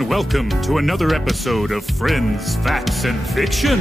gentlemen, and welcome to another episode of Friends, Facts, and Fiction.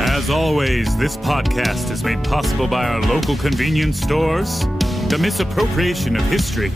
As always, this podcast is made possible by our local convenience stores, the misappropriation of history,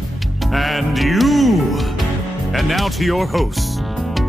and you. And now to your hosts,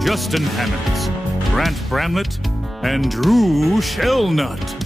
Justin Hammonds, Grant Bramlett, and Drew Shellnut.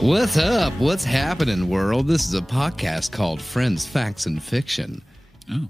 What's up? What's happening, world? This is a podcast called Friends, Facts, and Fiction. Oh.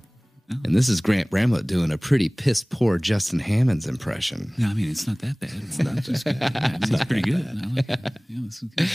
And this is Grant Bramlett doing a pretty piss poor Justin Hammonds impression. No, I mean it's not that bad. It's not just good. Yeah, it's pretty good. I like it. Yeah, this is good.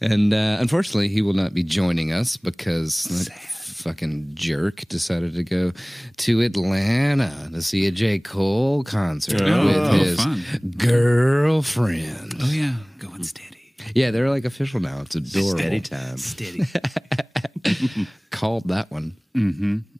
And uh, unfortunately, he will not be joining us because that fucking jerk decided to go to Atlanta to see a J. Cole concert Oh, with his fun. girlfriend. Oh yeah, going steady. Yeah, they're like official now. It's adorable. Steady time. Steady. Called that one.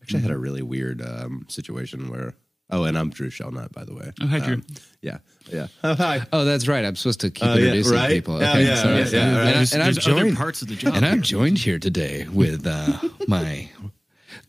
Actually, I had a really weird um, situation where. Oh, and I'm Drew Shellnut, by the way. Oh, hi, Drew. Um, yeah, yeah. Oh, hi. Oh, that's right. I'm supposed to keep Oh, yeah, introducing right? people. Oh, Okay, yeah, sorry. yeah, yeah, And, right. I, There's, and I'm there's other joined, parts of the job. and I'm here. joined here today with uh, my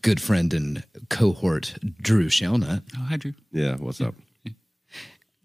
good friend and cohort, Drew Shellnut. Oh, hi, Drew. Yeah, what's up?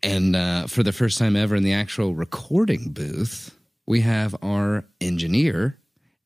And uh, for the first time ever in the actual recording booth, we have our engineer,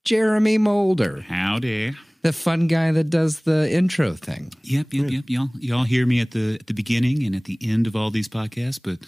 Jeremy Moulder, Howdy. The fun guy that does the intro thing. Yep, yep, yep. Y'all, y'all hear me at the at the beginning and at the end of all these podcasts, but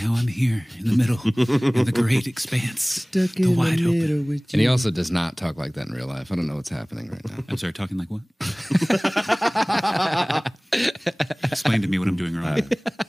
now I'm here in the middle, in the great expanse, the wide open. And he also does not talk like that in real life. I don't know what's happening right now. I'm sorry, talking like what? Explain to me what I'm doing wrong.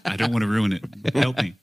I don't want to ruin it. Help me.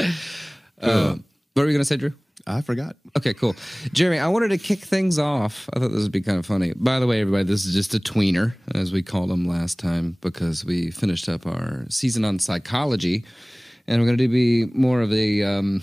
Uh, what were we going to say, Drew? I forgot. Okay, cool. Jeremy, I wanted to kick things off. I thought this would be kind of funny. By the way, everybody, this is just a tweener, as we called them last time, because we finished up our season on psychology, and we're going to be more of a um,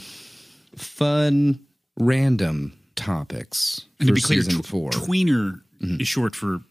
fun, random topics And for to be clear, season tw- four. tweener is short for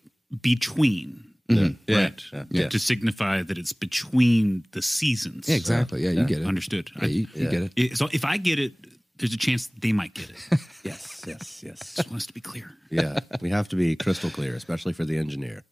between. Yeah, Right. yeah, To- To signify that it's between the seasons. yeah, exactly. Yeah, you get it. Understood. Yeah, you, you get it. I- so if I get it, there's a chance they might get it. Yes, yes, yes. Just want us to be clear. yeah, we have to be crystal clear, especially for the engineer.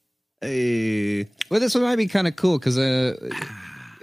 Hey, Well, this one might be kind of cool because uh,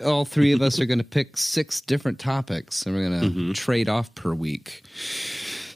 all three of us are going to pick six different topics and we're going to Mm-hmm. trade off per week.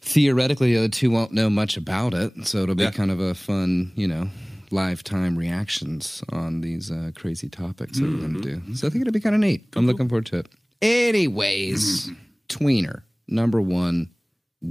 Theoretically, the other two won't know much about it, so it'll be Yeah. kind of a fun, you know, lifetime reactions on these uh, crazy topics that we're going to Mm-hmm. do. So I think it'll be kind of neat. I'm looking forward to it. Anyways, tweener number one,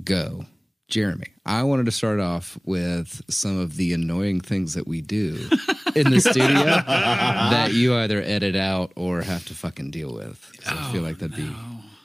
go. Jeremy, I wanted to start off with some of the annoying things that we do in the studio that you either edit out or have to fucking deal with. I feel oh, like that'd be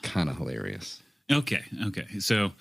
kind of hilarious. Okay. Okay. So,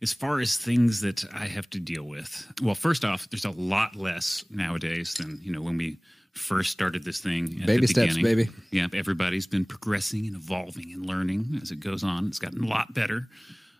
as far as things that I have to deal with, well, first off, there's a lot less nowadays than you know when we first started this thing. Baby the steps, beginning. baby. Yeah, everybody's been progressing and evolving and learning as it goes on. It's gotten a lot better,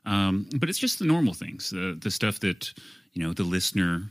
um, but it's just the normal things, the the stuff that you know the listener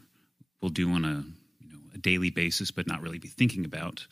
will do on a you know a daily basis, but not really be thinking about.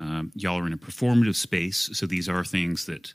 Um, y'all are in a performative space, so these are things that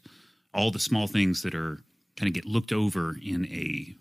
all the small things that are kind of get looked over in a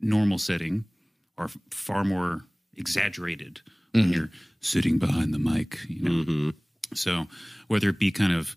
normal setting are f- far more exaggerated when you're sitting behind the mic. You know, so whether it be kind of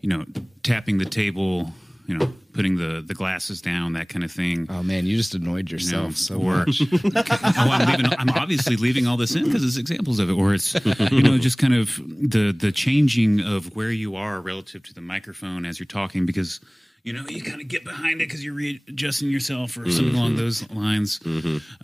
you know tapping the table, you know, putting the the glasses down, that kind of thing. Oh man, you just annoyed you know, yourself so or much. oh, I'm, leaving, I'm obviously leaving all this in because it's examples of it, or it's you know just kind of the the changing of where you are relative to the microphone as you're talking because you know you kind of get behind it because you're readjusting yourself or something along those lines,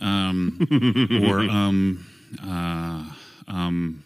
um, or um, uh, um,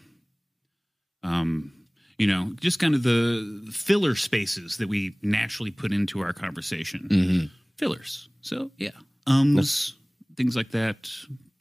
um, you know, just kind of the filler spaces that we naturally put into our conversation. Fillers. So yeah, ums, things like that.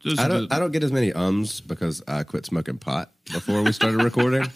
Those I don't. the- I don't get as many ums because I quit smoking pot before we started recording.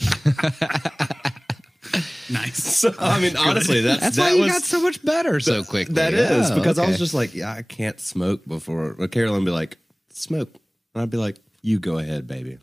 nice. so I mean, honestly, that's, That's that why you was got so much better so quickly. that is Oh, because I was just like, yeah, I can't smoke before. But Carolyn would be like, smoke, and I'd be like, you go ahead, baby.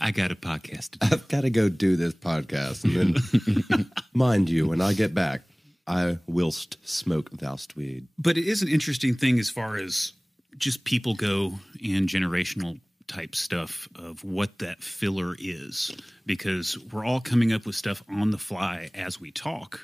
I got a podcast. To do. I've got to go do this podcast, and then, mind you, when I get back, I whilst smoke thou'st weed. But it is an interesting thing as far as just people go and generational type stuff of what that filler is because we're all coming up with stuff on the fly as we talk.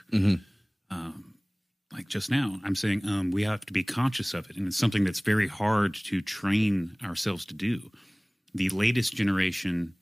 Um, like just now, I'm saying um, we have to be conscious of it, and it's something that's very hard to train ourselves to do. The latest generation,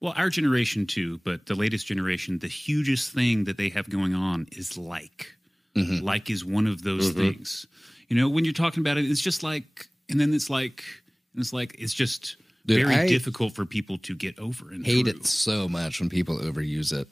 well, our generation too, but the latest generation, the hugest thing that they have going on is like. Mm-hmm. Like is one of those mm-hmm. things. You know, when you're talking about it, it's just like, and then it's like, and it's like, it's just Dude, very I difficult for people to get over and hate through. it so much when people overuse it.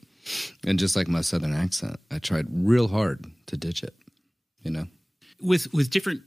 And just like my southern accent, I tried real hard to ditch it. You know? with with different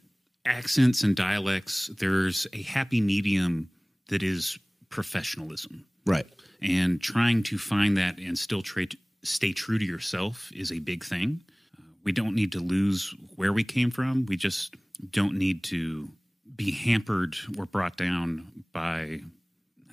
accents and dialects there's a happy medium that is professionalism. Right. and trying to find that and still to stay true to yourself is a big thing. Uh, we don't need to lose where we came from. We just don't need to be hampered or brought down by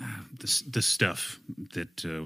uh, the, the stuff that uh,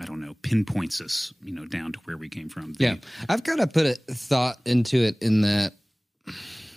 i don't know pinpoints us you know down to where we came from. Yeah, I've kind of put a thought into it in that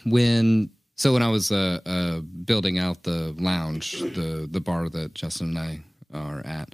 when so when I was uh, uh, building out the lounge, the the bar that Justin and I are at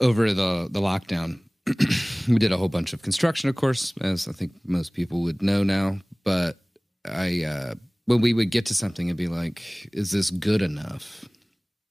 over the the lockdown, we did a whole bunch of construction, of course, as I think most people would know now. But I uh, when we would get to something and be like, "Is this good enough?"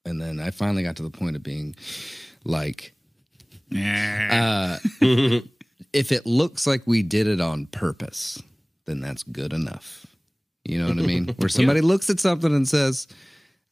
And then I finally got to the point of being like, Yeah. if it looks like we did it on purpose, then that's good enough. You know what I mean? Where somebody looks at something and says,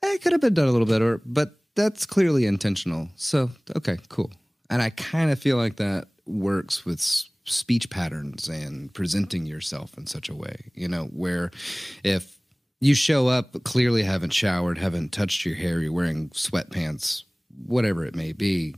hey, it could have been done a little better, but that's clearly intentional. So, okay, cool. And I kind of feel like that works with speech patterns and presenting yourself in such a way, you know, where if you show up, clearly haven't showered, haven't touched your hair, you're wearing sweatpants, whatever it may be,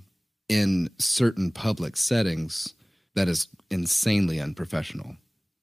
in certain public settings, that is insanely unprofessional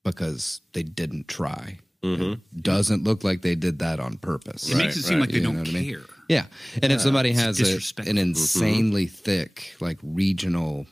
because they didn't try. It doesn't look like they did that on purpose. it makes it seem like they You don't what I mean? care Yeah. And if uh, somebody has a, an mm-hmm. insanely thick, like regional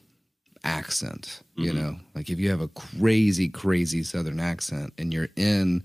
accent, you Mm-hmm. know, like if you have a crazy, crazy Southern accent and you're in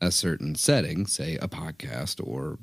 a certain setting, say a podcast or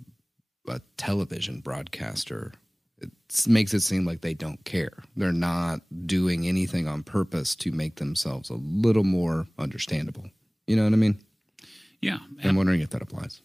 a television broadcaster, it makes it seem like they don't care. They're not doing anything on purpose to make themselves a little more understandable. You know what I mean? Yeah I'm wondering if that applies.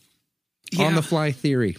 yeah. On the fly theory.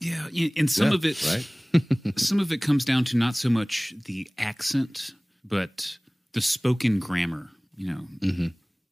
Yeah, and some Yeah, of it, right? some of it comes down to not so much the accent, but the spoken grammar. You know, Mm-hmm.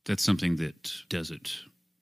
that's something that does it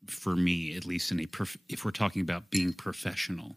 for me, at least in a prof- if we're talking about being professional.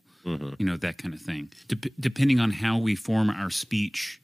You know, that kind of thing. Dep- depending on how we form our speech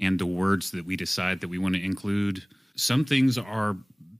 and the words that we decide that we want to include, some things are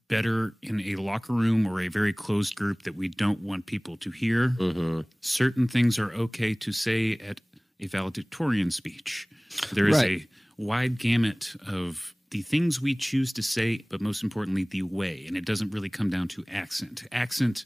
better in a locker room or a very closed group that we don't want people to hear mm-hmm. certain things are okay to say at a valedictorian speech. There is Right. a wide gamut of the things we choose to say, but most importantly, the way. And it doesn't really come down to accent. Accent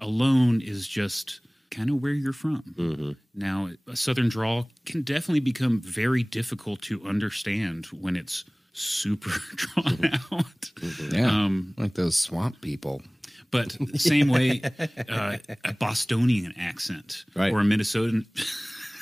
alone is just kind of where you're from. Mm-hmm. Now, a Southern drawl can definitely become very difficult to understand when it's super drawn out. Yeah. Um, like those swamp people. But same way, uh, a Bostonian accent Right. or a Minnesotan.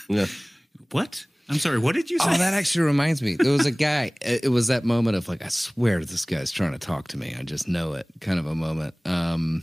Yeah. what? I'm sorry. What did you say? Oh, that actually reminds me. There was a guy. It was that moment of like, I swear this guy's trying to talk to me. I just know it. Kind of a moment. Um,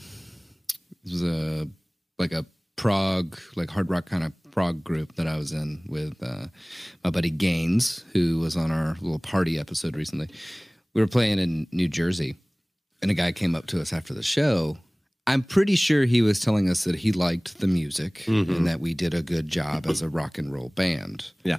it was a like a prog, like hard rock kind of prog group that I was in with uh, my buddy Gaines, who was on our little party episode recently. We were playing in New Jersey, and a guy came up to us after the show. I'm pretty sure he was telling us that he liked the music and that we did a good job as a rock and roll band Yeah.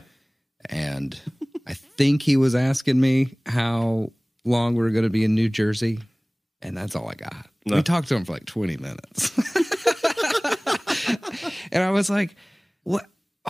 and I think he was asking me how long we are going to be in New Jersey, and that's all I got. We talked to him for like twenty minutes, and I was like, "What?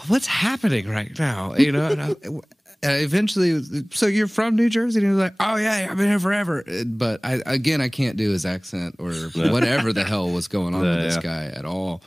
What's happening right now?" You know. And I, and uh, eventually, so you're from New Jersey? And he was like, "Oh yeah, I've been here forever." Uh, but I, again, I can't do his accent or whatever the hell was going on with this yeah. guy at all.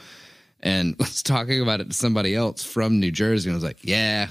And was talking about it to somebody else from New Jersey, and I was like, "Yeah,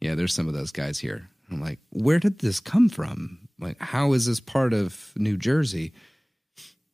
yeah, there's some of those guys here." I'm like, "Where did this come from? Like, how is this part of New Jersey?"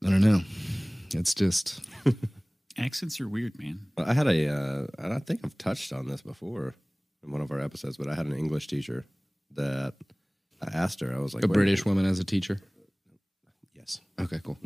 I don't know. It's just Accents are weird, man. I had a, uh, and I think I've touched on this before in one of our episodes, but I had an English teacher that I asked her, I was like, A British woman as a teacher. Yes. Okay, cool.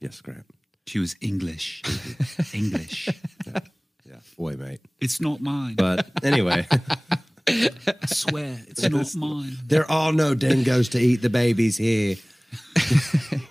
Yes, Grant. She was English. English. Yeah. Boy, mate. It's not mine. But anyway, I swear, it's not mine. there are no dingoes to eat the babies here.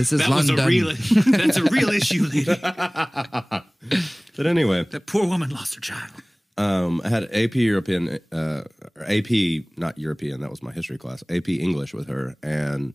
This is That was a real. That's a real issue, lady. But anyway, That poor woman lost her child. um, I had AP European, uh, AP, not European, that was my history class, AP English with her. And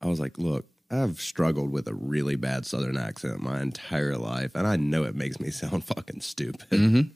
I was like, look, I've struggled with a really bad Southern accent my entire life. And I know it makes me sound fucking stupid.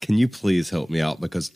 Can you please help me out? Because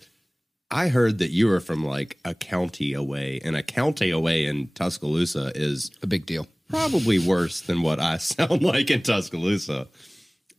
I heard that you were from like a county away, and a county away in Tuscaloosa is a big deal. Probably worse than what I sound like in Tuscaloosa,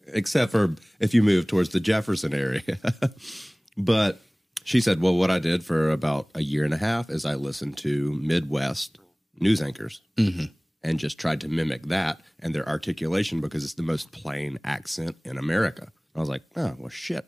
except for if you move towards the Jefferson area. but she said, well, what I did for about a year and a half is I listened to Midwest news anchors mm-hmm. and just tried to mimic that and their articulation because it's the most plain accent in America. I was like, oh, well, shit.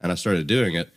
And I started doing it.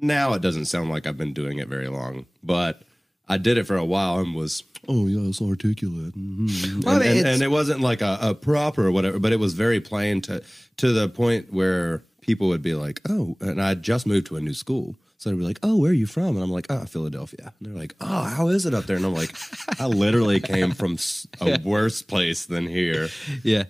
Now it doesn't sound like I've been doing it very long, but I did it for a while and was, oh, yeah, it's articulate. Mhm. Well, and, and- it's- and it wasn't like a, a proper or whatever, but it was very plain to to the point where people would be like, "Oh," and I just moved to a new school, so they'd be like, "Oh, where are you from?" And I'm like, "Oh, Philadelphia." And they're like, "Oh, how is it up there?" And I'm like, "I literally came from s- a worse place than here, Yeah.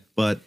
but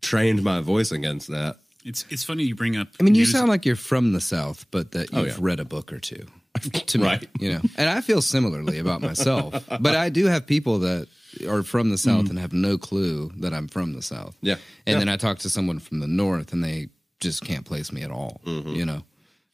trained my voice against that." It's it's funny you bring up. I mean, you news- sound like you're from the South, but that you've Oh, yeah. read a book or two. To me, Right. you know, and I feel similarly about myself. but I do have people that are from the South and have no clue that I'm from the South. Yeah. and Yeah. then I talk to someone from the North, and they just can't place me at all. Mm-hmm. You know,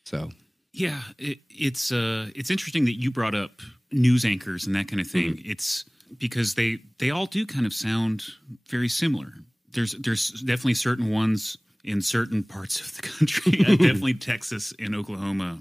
so Yeah, it, it's uh, it's interesting that you brought up news anchors and that kind of thing. Mm-hmm. It's because they they all do kind of sound very similar. There's there's definitely certain ones in certain parts of the country. Definitely Texas and Oklahoma.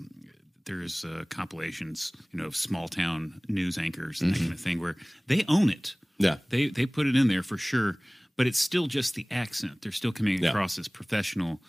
There's uh, compilations, you know, of small town news anchors and that kind of thing where they own it. Mm-hmm. Yeah. They they put it in there for sure, but it's still just the accent. They're still coming Yeah. across as professional,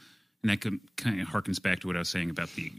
and that com- kind of harkens back to what I was saying about the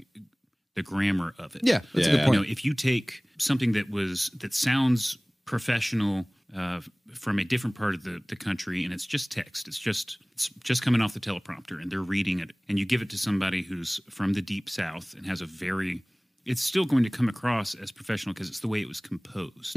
the grammar of it. yeah, that's a Yeah. good point. You know, if you take something that was that sounds professional uh, from a different part of the, the country and it's just text, it's just it's just coming off the teleprompter and they're reading it, and you give it to somebody who's from the deep south and has a very it's still going to come across as professional because it's the way it was composed.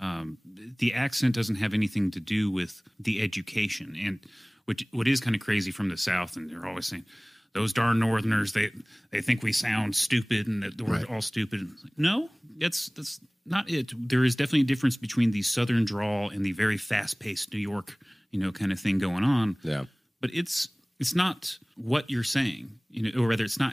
Um, the accent doesn't have anything to do with the education, and which what is kind of crazy from the South, and they're always saying those darn Northerners they they think we sound stupid and that we're all stupid. It's like, No, that's that's not it. There is definitely a difference between the Southern drawl and the very fast paced New York, you know, kind of thing going on Yeah. but it's it's not what you're saying you know or rather it's not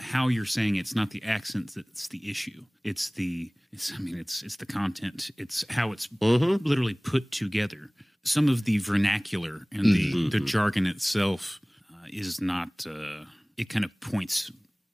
how you're saying it. it's not the accent that's the issue it's the it's i mean it's it's the content it's how it's literally put together some of the vernacular and the the jargon itself uh, is not uh it kind of points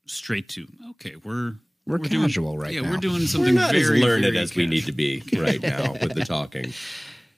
straight to okay we're We're doing- casual right yeah now. we're doing something We're not as very learned very as we need to be right now with the talking.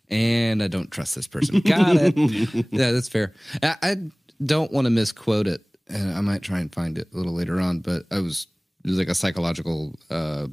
and I don't trust this person. Got it. yeah, that's fair. I, I don't want to misquote it, and I might try and find it a little later on. But I was it was like a psychological, uh,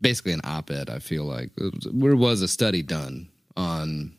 basically an op-ed. I feel like there was a study done on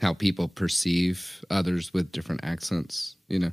how people perceive others with different accents, you know,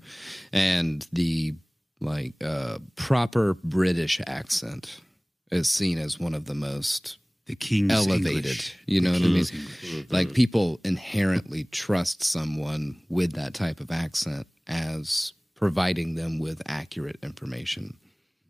and the like uh, proper British accent is seen as one of the most the king's elevated. English. You know what I mean? English. Like people inherently trust someone with that type of accent as providing them with accurate information.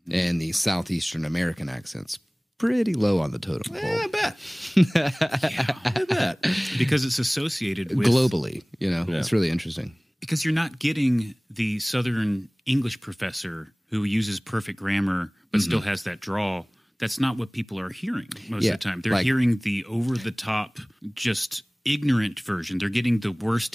Mm-hmm. And the southeastern American accents pretty low on the totem eh, pole I bet. I bet. because it's associated with globally. You know, Yeah. it's really interesting. because you're not getting the southern english professor who uses perfect grammar but mm-hmm. still has that drawl that's not what people are hearing most. Yeah, of the time they're like- hearing the over the top just ignorant version they're getting the worst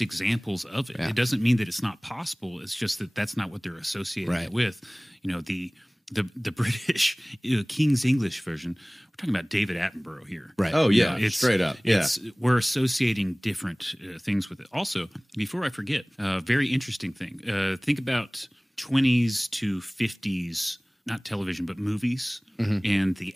examples of it Yeah. it doesn't mean that it's not possible it's just that that's not what they're associating Right. it with you know the the the British uh, King's English version. We're talking about David Attenborough here. Right. Oh yeah, It's straight up. Yeah. It's, we're associating different uh, things with it. Also, before I forget, uh, very interesting thing. Uh, think about 20s to 50s, not television, but movies, Mm-hmm. and the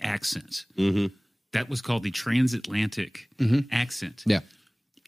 accent. That was called the transatlantic accent. Mm-hmm. Yeah.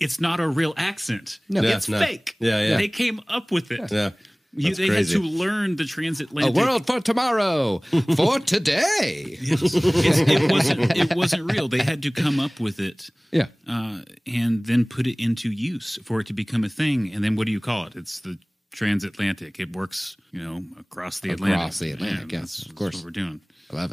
It's not a real accent. No. Yeah, it's no. fake. Yeah, yeah. They came up with it. yeah. You, they crazy. had to learn the transatlantic. A world for tomorrow, for today. It's- it wasn't. It wasn't real. They had to come up with it Yeah. uh, and then put it into use for it to become a thing. And then what do you call it? It's the transatlantic. It works, you know, across the Atlantic. Across the Atlantic, yeah, that's, of that's course. what we're doing. I love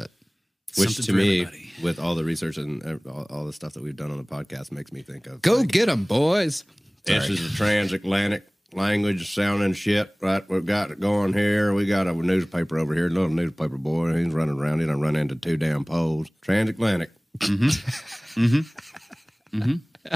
it. Which Something to me, everybody. with all the research and uh, all, all the stuff that we've done on the podcast, makes me think of Go like, get 'em, boys. this is the transatlantic language sounding shit. Right, we've got it going here. We got a newspaper over here, little newspaper boy. He's running around. He done run into two damn poles. Transatlantic. Mm-hmm. Mm-hmm. Mm-hmm.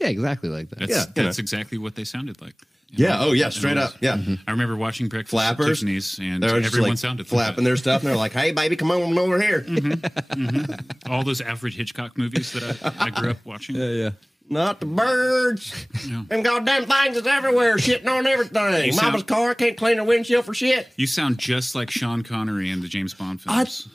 Yeah, exactly like that. That's, Yeah, you that's know. exactly what they sounded like. You Yeah. know? Oh yeah. Straight it up. was- Yeah. I remember watching Breakfast Flappers. at Tiffany's, and They're just everyone like sounded flapping like their stuff, and they're like, "Hey, baby, come on over here." that. all those Alfred Hitchcock movies that I, I grew up watching. yeah. Yeah. Not the birds. Yeah. Them goddamn things is everywhere, shitting on everything. You sound- Mama's car can't clean her windshield for shit. You sound just like Sean Connery in the James Bond I films.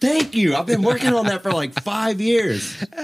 thank you. I've been working on that for like five years.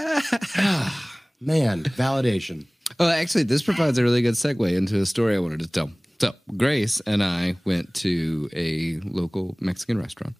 Ah, man, validation. Oh, actually, this provides a really good segue into a story I wanted to tell. So, Grace and I went to a local Mexican restaurant,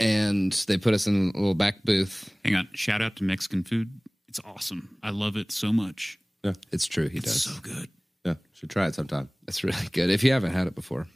and they put us in a little back booth. Hang on. Shout out to Mexican food. It's awesome. I love it so much. Yeah, it's true, he does. So good. Yeah, should try it sometime. It's really good. If you haven't had it before,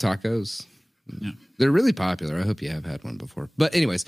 tacos. Yeah. They're really popular. I hope you have had one before. But anyways,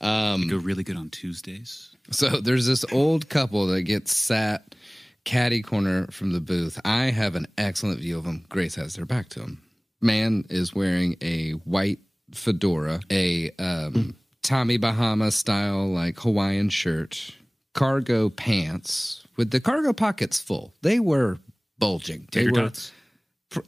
um, They go really good on Tuesdays. so there's this old couple that gets sat caddy corner from the booth. I have an excellent view of them. Grace has their back to him. Man is wearing a white fedora, a um, Tommy Bahama style like Hawaiian shirt, cargo pants with the cargo pockets full. They were bulging. They Tater were. tots.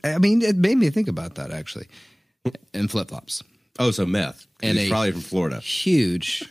I mean, it made me think about that actually. And flip flops. Oh, so meth. And And he's a- probably from Florida. Huge,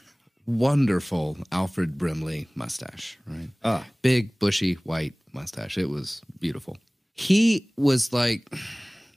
wonderful Alfred Brimley mustache, right? Ah. Big, bushy, white mustache. It was beautiful. He was like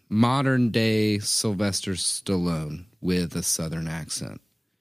modern day Sylvester Stallone with a southern accent.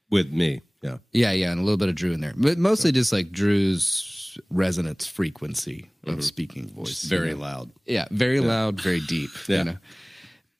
With me. Yeah. Yeah, yeah, and a little bit of Drew in there, but mostly just like Drew's resonance frequency of speaking voice. Mm-hmm. Very you know? loud. yeah, very loud, very deep. Yeah. You know?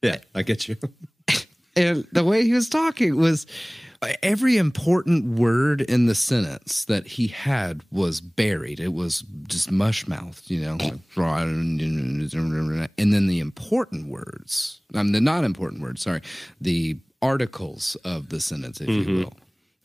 Yeah, I get you. and the way he was talking was every important word in the sentence that he had was buried. It was just mush mouthed, you know. like, and then the important words, um, the not important words, sorry, the articles of the sentence, if you will,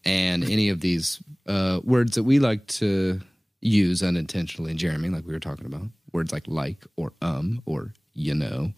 and any of these uh, words that we like to use unintentionally, Jeremy, like we were talking about, words like like or um or you know,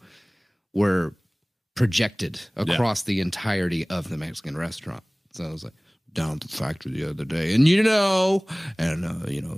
were projected across the entirety of the Mexican restaurant. So I was like, down at the factory the other day, and you know, and uh, you know,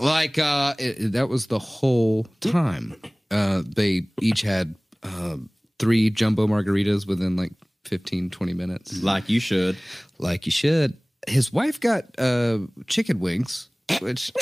like uh, it, that was the whole time. Uh, they each had uh, three jumbo margaritas within like 15, 20 minutes, like you should. like you should. His wife got uh, chicken wings, which.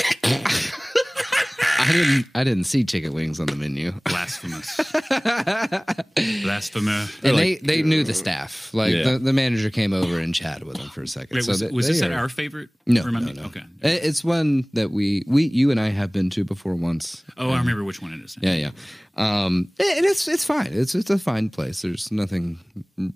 I didn't. I didn't see chicken wings on the menu. Blasphemous. Blasphemous. and they, they knew the staff. Like Yeah. the, the manager came over and chatted with them for a second. Wait, was, they- was they this at our favorite? No, no, no. Okay. It's one that we we you and I have been to before once. Oh, I remember which one it is. Yeah, yeah. Um, and it's it's fine. It's it's a fine place. There's nothing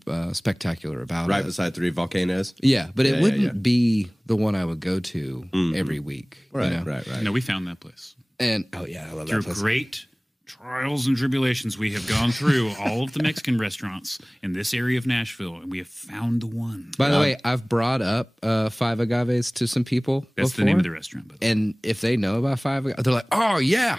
uh, spectacular about Right it. Right beside three volcanoes. Yeah, but Yeah, it yeah, wouldn't yeah. be the one I would go to every week. you Right, know? right, right. No, we found that place. And oh yeah, I love Through that place. great trials and tribulations, we have gone through all of the Mexican restaurants in this area of Nashville, and we have found the one. By the way, I've brought up uh, Five Agaves to some people. That's before, the name of the restaurant. By the way. And if they know about Five Agaves, they're like, "Oh yeah,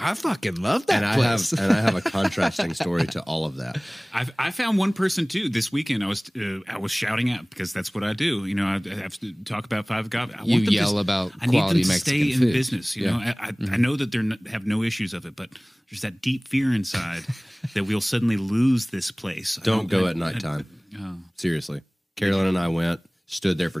I fucking love that And I place." have and I have a contrasting story to all of that. I've, I found one person too this weekend. I was uh, I was shouting out because that's what I do. You know, I, I have to talk about Five Agave. I You want them yell to, about I need them quality to Mexican stay in business. You Yeah. know, I, I, I know that they are have no issues of it, but there's that deep fear inside that we'll suddenly lose this place. I Don't go I- at nighttime. Oh. Seriously, Carolyn and I went, stood there for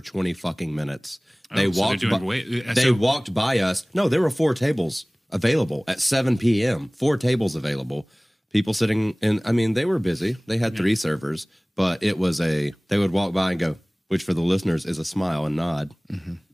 twenty fucking minutes. They Oh, so walked. by, way- uh, they walked by us. No, there were four tables available at seven p.m. Four tables available. People sitting in. I mean, they were busy. They had three servers, but it was a. They would walk by and go, which for the listeners is a smile and nod,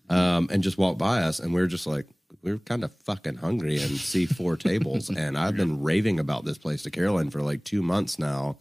um, and just walk by us, and we are just like. We are kind of fucking hungry and see four tables, and I've been raving about this place to Carolyn for like two months now,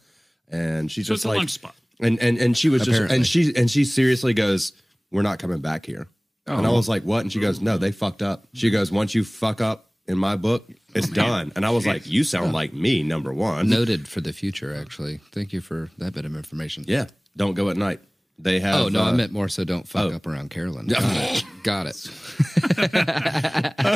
and she's So just it's a like, lunch spot. and and and she was just and she and she seriously goes, "We're not coming back here." And I oh. was like, "What?" And she goes, "No, they fucked up." She goes, "Once you fuck up in my book, it's oh, done." And I was like, "You sound oh. like me, number one." Noted for the future, actually. Thank you for that bit of information. Yeah, don't go at night. They have. Oh no, I uh, meant more so don't fuck oh. up around Carolyn. Got it. Got it.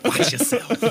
Watch yourself.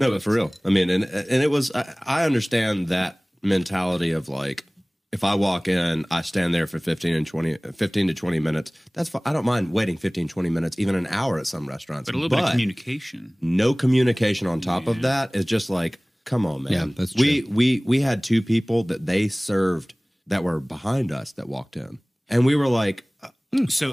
No, but for real. I mean, and and it was. I, I understand that mentality of like, if I walk in, I stand there for 15 and 20, 15 to 20 minutes. That's fine. I don't mind waiting 15, 20 minutes, even an hour at some restaurants. But a little bit of communication. no communication on top of that is just like, come on, man. Yeah, that's true. we we we had two people that they served that were behind us that walked in, and we were like, hmm. So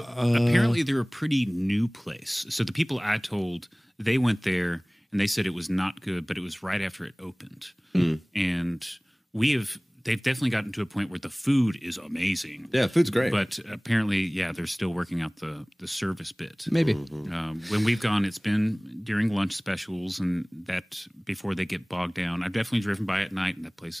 uh, apparently they're a pretty new place. So the people I told, they went there and they said it was not good, but it was right after it opened. Hmm. And we have they've definitely gotten to a point where the food is amazing. yeah, food's great. But apparently, yeah, they're still working out the the service bit. Maybe. Um, when we've gone, it's been during lunch specials, and that before they get bogged down. I've definitely driven by at night, and that place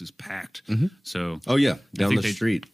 is packed. So, oh yeah, down the they- street.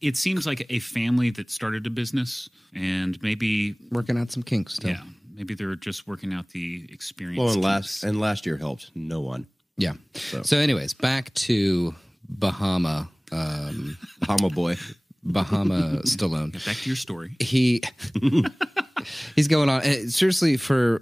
it seems like a family that started a business, and maybe, Working out some kinks still. yeah, maybe they're just working out the experience. Well, and kinks. last and last year helped no one. Yeah. So, anyways, back to Bahama, um, Hama boy. Bahama Stallone. back to your story. He he's going on seriously for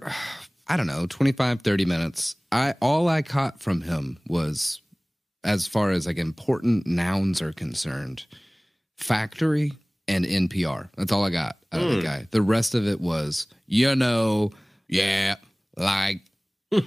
I don't know 25 30 minutes. I all I caught from him was as far as like important nouns are concerned, factory and NPR. That's all I got out of the guy. The rest of it was you know, yeah, like So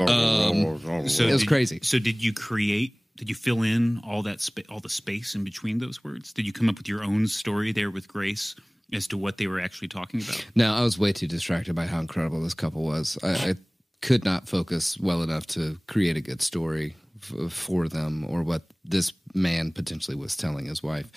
It was did- crazy. So did you create? Did you fill in all that all the space in between those words? Did you come up with your own story there with Grace as to what they were actually talking about? No, I was way too distracted by how incredible this couple was. I, I could not focus well enough to create a good story f- for them or what this man potentially was telling his wife.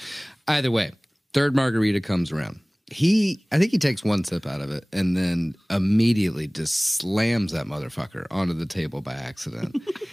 Either way, third margarita comes around. He, I think he takes one sip out of it and then immediately just slams that motherfucker onto the table by accident.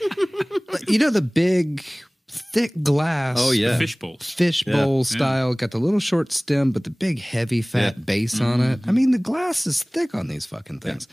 you know, the big, thick glass Oh yeah. Fish bowls. fishbowl style. Got the little short stem, but the big, heavy, fat Yeah. base on mm-hmm. it. I mean, the glass is thick on these fucking things.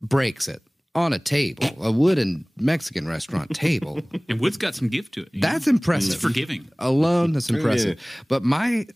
Breaks it on a table, a wooden Mexican restaurant table. And Wood's got some gift to it. That's know? impressive. It's forgiving. Alone, that's impressive. But my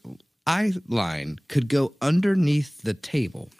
eye line could go underneath the table.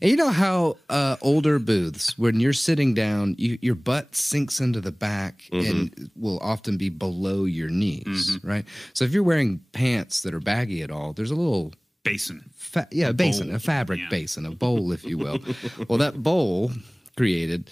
And you know how uh, older booths, when you're sitting down, you, your butt sinks into the back and will often be below your knees, right? So if you're wearing pants that are baggy at all, there's a little Basin. fa- yeah, a basin, bowl. a fabric Yeah. basin, a bowl, if you will. well, that bowl created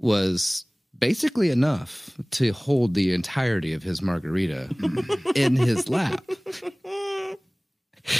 was basically enough to hold the entirety of his margarita in his lap.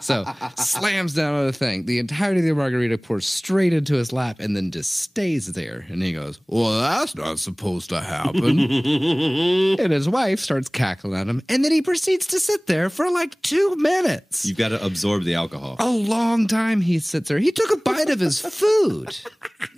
So slams down on the thing. The entirety of the margarita pours straight into his lap and then just stays there. And he goes, Well, that's not supposed to happen. and his wife starts cackling at him. And then he proceeds to sit there for like two minutes You've got to absorb the alcohol. a long time he sits there. He took a bite of his food.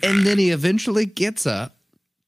And then he eventually gets up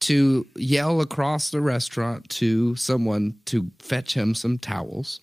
to yell across the restaurant to someone to fetch him some towels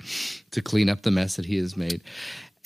to clean up the mess that he has made.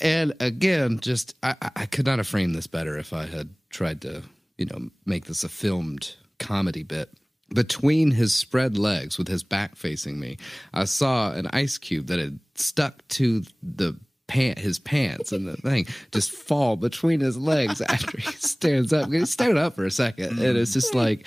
And again, just I, I- could not have framed this better if I had tried to, you know, make this a filmed comedy bit. Between his spread legs with his back facing me, I saw an ice cube that had stuck to the pant his pants and the thing just fall between his legs after he stands up. He stood up for a second, and it's just like,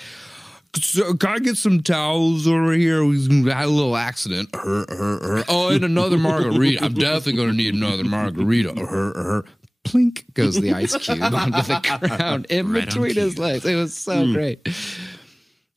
so can I get some towels over here? We had a little accident. Her, her, her. Oh, and another margarita. I'm definitely going to need another margarita. Her, her. Plink goes the ice cube onto the ground in Right between his legs. It was so great.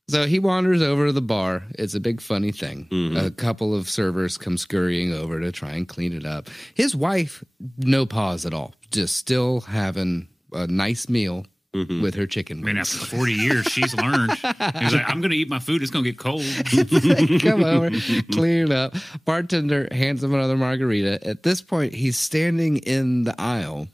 So he wanders over to the bar. It's a big funny thing. Mm-hmm. A couple of servers come scurrying over to try and clean it up. His wife, no pause at all, just still having a nice meal Mm-hmm. with her chicken I mean, after 40 years, she's learned. He's like, I'm going to eat my food. It's going to get cold. come over, clean it up. Bartender hands him another margarita. At this point, he's standing in the aisle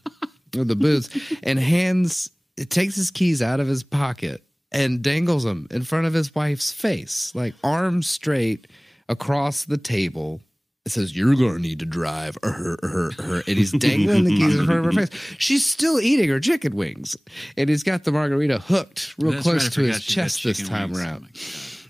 of the booths and hands it takes his keys out of his pocket and dangles them in front of his wife's face, like arms straight across the table. It says, You're gonna need to drive her, her, her. And he's dangling the keys in front of her face. She's still eating her chicken wings. And he's got the margarita hooked real That's close right, to his forgot she had chest this time wings. Oh around God.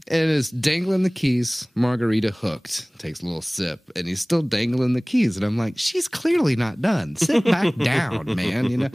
and is dangling the keys, margarita hooked. Takes a little sip, and he's still dangling the keys. And I'm like, she's clearly not done. Sit back down, man. You know,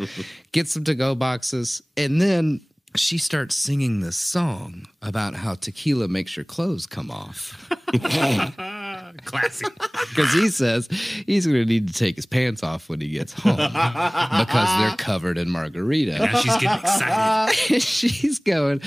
gets some to go boxes, and then she starts singing this song about how tequila makes your clothes come off. Classic. Because he says he's going to need to take his pants off when he gets home because they're covered in margarita. Now she's getting excited. she's going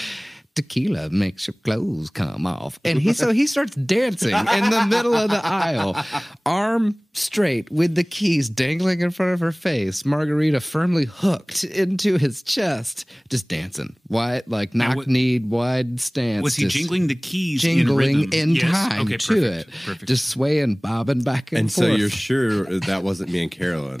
tequila makes your clothes come off and he so he starts dancing in the middle of the aisle arm straight with the keys dangling in front of her face margarita firmly hooked into his chest just dancing wide like knock kneed wide stance Was he jingling the keys jingling in, in. Yes? time okay, to perfect, it Perfect. just swaying bobbing back and, forth. And so you're sure that wasn't me and Carolyn.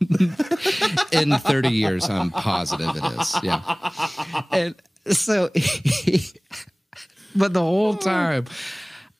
in 30 years i'm positive it is yeah and so but the whole oh. time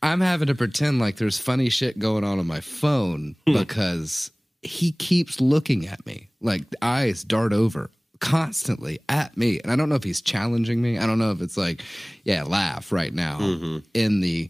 i'm having to pretend like there's funny shit going on on my phone hmm. because he keeps looking at me. Like eyes dart over constantly at me. And i don't know if he's challenging me. I don't know if it's like yeah laugh right now mm-hmm. in the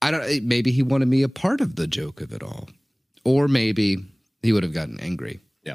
i don't maybe he wanted me a part of the joke of it all. Or maybe he would have gotten angry. Yeah.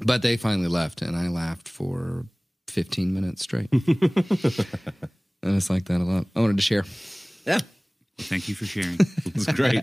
but they finally left, and I laughed for 15 minutes straight. and it's like that a lot. I wanted to share. Yeah. Thank you for sharing. It's great.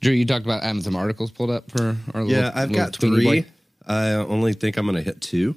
Drew, you talked about having some articles pulled up for our little, yeah, I've little got three. boy. I only think I'm going to hit two.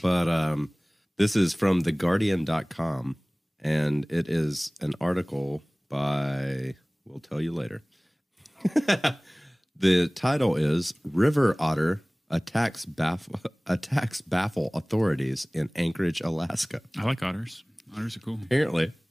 But um, this is from theguardian.com, and it is an article by, we'll tell you later. the title is River Otter attacks baffle, attacks baffle authorities in Anchorage, Alaska. I like otters. Otters are cool. Apparently.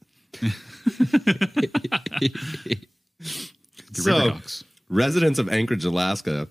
So- Residents of Anchorage, Alaska,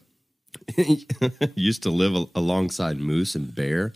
used to live alongside moose and bear,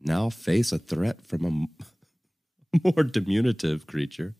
now face a threat from a more diminutive creature,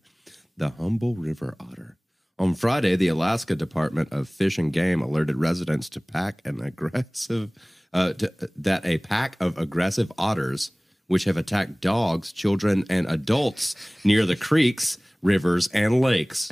the humble river otter. On Friday, the Alaska Department of Fish and Game alerted residents to pack an aggressive uh, to, that a pack of aggressive otters, which have attacked dogs, children, and adults near the creeks, rivers, and lakes.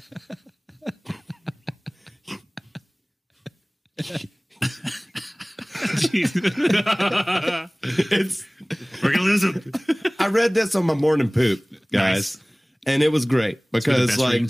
It's We're gonna lose them. I read this on my morning poop, guys, Nice. and it was great because like.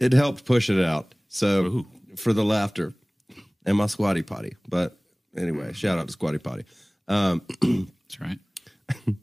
It helped push it out. So Ooh. for the laughter and my squatty potty. But anyway, shout out to squatty potty. That's right.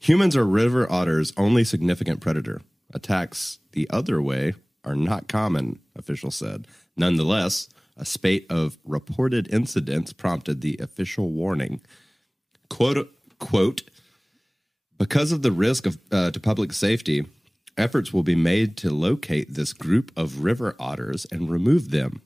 Humans are river otters' only significant predator. Attacks the other way are not common, officials said. Nonetheless, a spate of reported incidents prompted the official warning. Quote, quote, because of the risk of, uh, to public safety, efforts will be made to locate this group of river otters and remove them.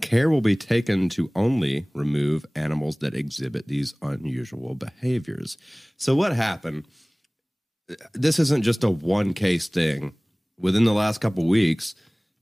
Care will be taken to only remove animals that exhibit these unusual behaviors. So, what happened? This isn't just a one case thing. Within the last couple weeks,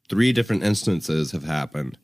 three different instances have happened.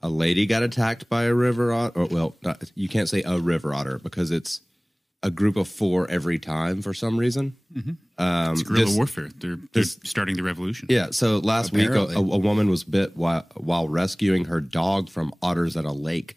A lady got attacked by a river otter. Well, not, you can't say a river otter because it's a group of four every time for some reason. It's guerrilla this- warfare. They're, they're starting the revolution. Yeah. So last week, a, a, a woman was bit while, while rescuing her dog from otters at a lake.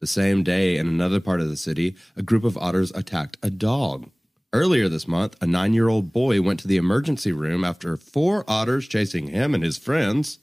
The same day, in another part of the city, a group of otters attacked a dog. Earlier this month, a nine year old boy went to the emergency room after four otters chasing him and his friends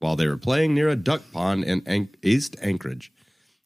while they were playing near a duck pond in An- East Anchorage.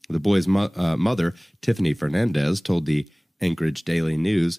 The boy's mo- uh, mother, Tiffany Fernandez, told the Anchorage Daily News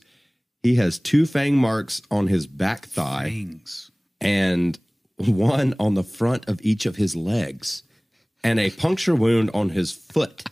He has two fang marks on his back thigh Fangs. and one on the front of each of his legs and a puncture wound on his foot.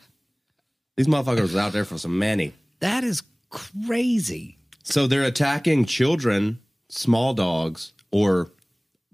These motherfuckers are out there for some money. That is crazy. So they're attacking children, small dogs, or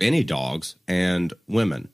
any dogs, and women.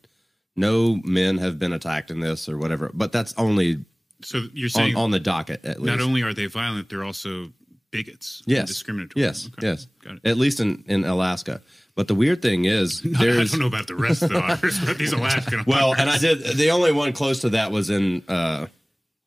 No men have been attacked in this or whatever, but that's only So you're saying on the docket at least. not only are they violent, they're also bigots. and yes, discriminatory. Yes, Okay, yes. At least in, in Alaska. But the weird thing is, I don't know about the rest of the otters, but these Alaskan well, otters. and I did the only one close to that was in uh,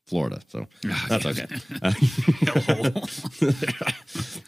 Florida, so Ah, that's okay. hellhole,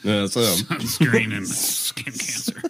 Uh, so, sunscreen, and skin cancer.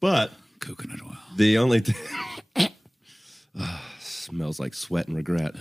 but Coconut oil. the only thing smells like sweat and regret.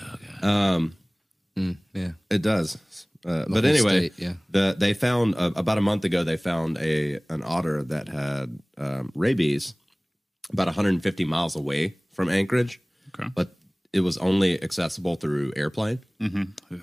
Yeah. It does. Uh, but whole anyway, state, yeah. the they found uh, about a month ago they found a an otter that had um, rabies about 150 miles away from Anchorage, Okay. but it was only accessible through airplane.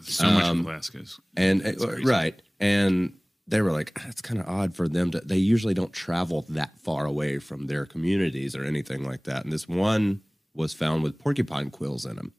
So much of Alaska is. And uh, crazy. right, and they were like, "It's kind of odd for them to. They usually don't travel that far away from their communities or anything like that." And this one was found with porcupine quills in them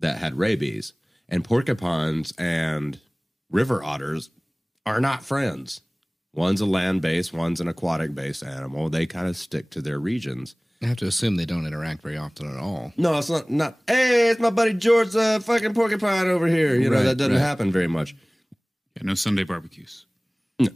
that had rabies, and porcupines and river otters are not friends. One's a land based, one's an aquatic based animal. They kind of stick to their regions. I have to assume they don't interact very often at all. No, it's not. Not. Hey, it's my buddy George, the fucking porcupine over here. You know Right, that doesn't right. happen very much. Yeah, no Sunday barbecues. No,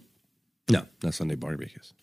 no, not Sunday barbecues.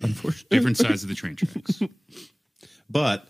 Unfortunately, Different sides of the train tracks. But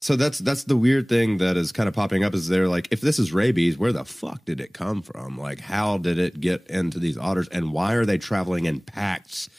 so that's that's the weird thing that is kind of popping up is they're like, if this is rabies, where the fuck did it come from? Like, how did it get into these otters, and why are they traveling in packs,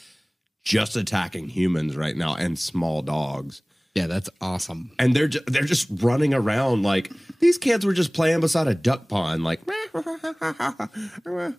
just attacking humans right now and small dogs? Yeah, that's awesome. And they're ju- they're just running around like these kids were just playing beside a duck pond, like, and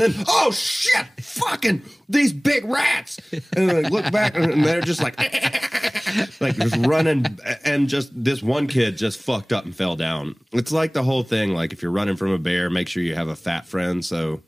then oh shit, fucking these big rats, and they look back and they're just like, like just running, and just this one kid just fucked up and fell down. It's like the whole thing, like if you're running from a bear, make sure you have a fat friend. So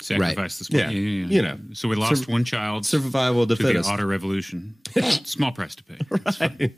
Sacrifice the Yeah, you know. So we lost one child survival of the to the fittest. otter revolution. Small price to pay. It's fine.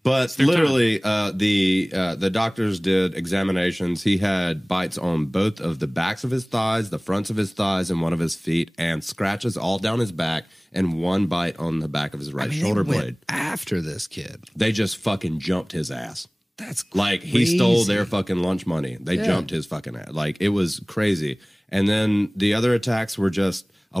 But literally, uh, the uh, the doctors did examinations. He had bites on both of the backs of his thighs, the fronts of his thighs, and one of his feet, and scratches all down his back, and one bite on the back of his right I mean, shoulder they went blade. after this kid. They just fucking jumped his ass. That's Like he stole their fucking lunch money. They Yeah. jumped his fucking ass. Like it was crazy. And then the other attacks were just a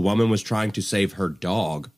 woman was trying to save her dog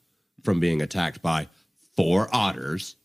from being attacked by four otters.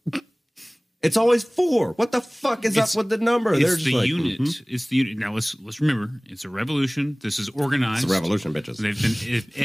It's always four. What the fuck is It's- up with the number? They're It's just the like, unit. mhm. It's the unit. Now let's let's remember. It's a revolution. This is organized. It's a revolution, bitches. They've been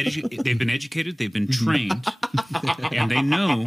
edu- they've been educated. They've been trained, and they know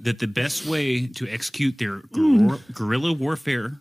that the best way to execute their guer- guerrilla warfare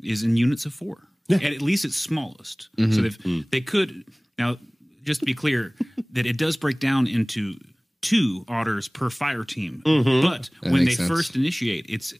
is in units of four. And at least its smallest. So they've they could now just to be clear that it does break down into two otters per fire team. But when they sense. first initiate, it's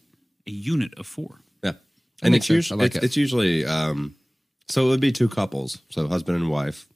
a unit of four. Yeah. And it's usually like it's, it. it's usually um so it would be two couples, so husband and wife.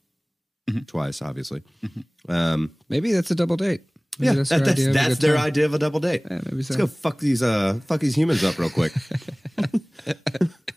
Twice, obviously. Um Maybe that's a double date. Maybe yeah, that's that- their that's, idea of a that's their time. idea of a double date. Yeah, maybe Let's go fuck these uh fuck these humans up real quick.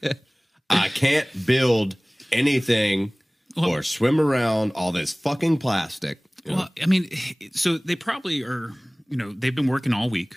I can't build anything or swim around all this fucking plastic. Well, I mean, so they probably are. You know, they've been working all week.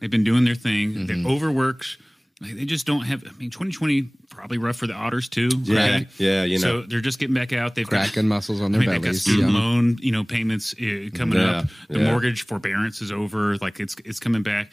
They've been doing their thing. They're overworked. Like, they just don't have. I mean, 2020 probably rough for the otters too. Yeah, right? yeah, you know. So they're just getting back out. They've got. Cracking muscles on I their mean, they've got bellies. student Yeah. loan, you know, payments uh, coming Yeah, up. The yeah. mortgage forbearance is over. Like it's it's coming back,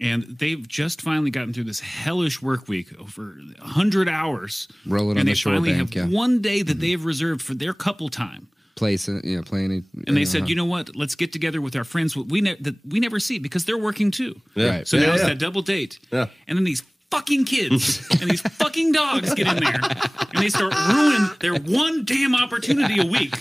and they've just finally gotten through this hellish work week over hundred hours. Rolling and on they the shore finally bank, have yeah. one day that they've reserved for their couple time. Place, you know, playing. it, And they uh, said, you know what? Let's get together with our friends we ne- that we never see because they're working too. Yeah. Right. So Yeah, now it's yeah. that double date. Yeah. And then these fucking kids and these fucking dogs get in there and they start ruining their one damn opportunity a week.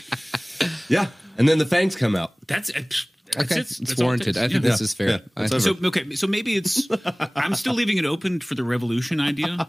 Yeah. And then the fangs come out. That's, uh, that's Okay, it. it's That's it warranted. I think Yeah. this is fair. Yeah, I- So okay, so maybe it's. I'm still leaving it open for the revolution idea,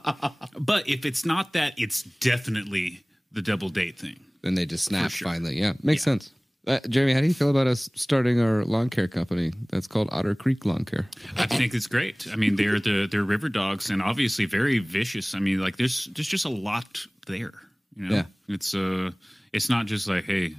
but if it's not that, it's definitely the double date thing. then they just snap sure. finally. Yeah, makes Yeah. sense. Uh, Jeremy, how do you feel about us starting our lawn care company? That's called Otter Creek Lawn Care. I think it's great. I mean, they're the they're river dogs and obviously very vicious. I mean, like there's there's just a lot there. You know, Yeah. it's uh it's not just like hey,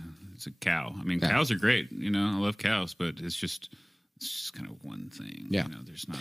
it's a cow. I mean, Yeah. cows are great. You know, I love cows, but it's just it's just kind of one thing. Yeah. you know, there's not.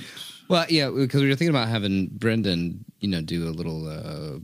Well, yeah, because we were thinking about having Brendan, you know, do a little uh,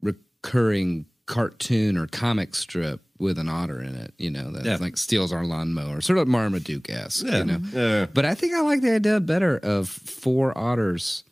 recurring cartoon or comic strip with an otter in it, you know, that Yeah. like steals our lawnmower, sort of Marmaduke esque, Yeah. you know. Yeah. But I think I like the idea better of four otters.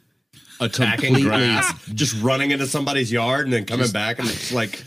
Attacking Completely- grass, just running into somebody's yard and then coming back and it's like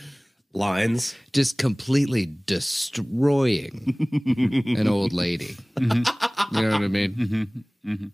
lines. just completely destroying an old lady. Mm-hmm. You know what I mean? Mm-hmm. Mm-hmm.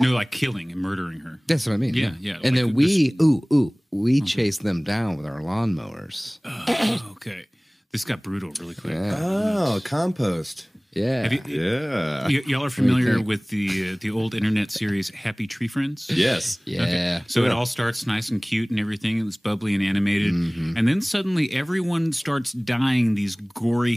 No, like killing and murdering her. That's what I mean. Yeah, yeah, And like then we, ooh, ooh, we chase them down with our lawnmowers. Oh, okay, this got brutal really quick. Yeah. Oh, compost. Yeah. Have you, Yeah. y- y'all are familiar with the uh, the old internet series Happy Tree Friends? Yes. yeah. So it all starts nice and cute and everything. It's bubbly and animated, and then suddenly everyone starts dying these gory,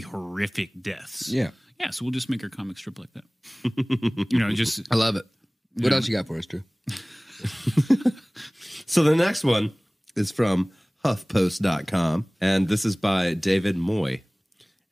horrific deaths. Yeah. yeah. So we'll just make our comic strip like that. you know, just I love it. What else you got for us, Drew? So the next one is from HuffPost.com, and this is by David Moy,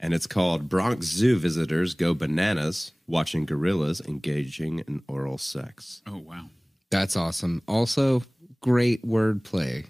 and it's called Bronx Zoo Visitors Go Bananas Watching Gorillas Engaging in Oral Sex. oh wow, That's awesome. Also, great wordplay.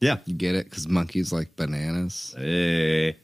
Yeah. You get it? Because monkeys like bananas. Hey.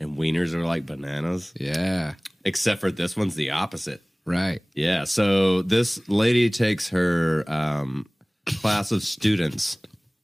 And wieners are like bananas, Yeah. except for this one's the opposite. Right. Yeah. So this lady takes her um, class of students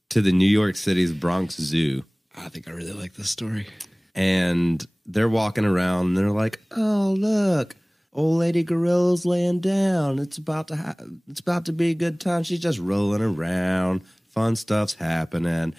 to the New York City's Bronx Zoo. I think I really like this story. and they're walking around and they're like, "Oh, look, old lady gorilla's laying down. It's about to ha- it's about to be a good time. She's just rolling around. Fun stuff's happening."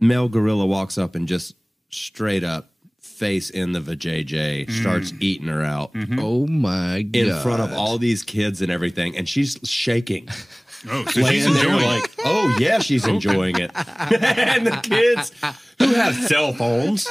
Male gorilla walks up and just straight up face in the vajayjay starts mm. eating her out mm-hmm. Oh my god. in front of all these kids and everything, and she's shaking. oh, so she's Laying there enjoying. like, oh yeah, she's enjoying it. and the kids who have cell phones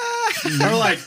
are like,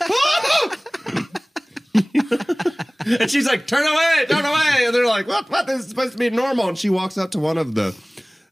and she's like, turn away, turn away. And they're like, what? What? This is supposed to be normal. And she walks up to one of the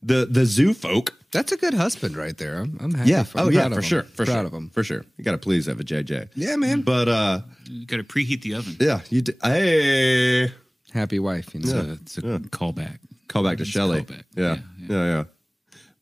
the the zoo folk. That's a good husband right there. I'm, I'm happy. for, I'm oh yeah, proud of for him. sure, for proud sure, of him. for sure. You got to please have a JJ. Yeah, man. But uh, you got to preheat the oven. yeah, you. D- hey, Happy wife. You know? So it's a callback. call back to It's a Shelley. callback. Yeah, Yeah, yeah, yeah.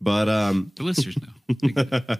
But um, The listeners know.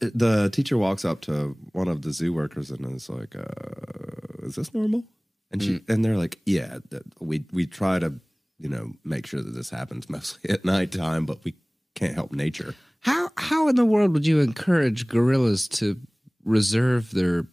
the teacher walks up to one of the zoo workers and is like, uh, "Is this normal?" And she and they're like, "Yeah, we we try to, you know, make sure that this happens mostly at nighttime, but we can't help nature." How how in the world would you encourage gorillas to reserve their?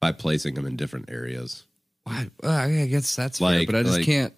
By placing them in different areas, Why? Well, I guess that's fair, but I just like- can't.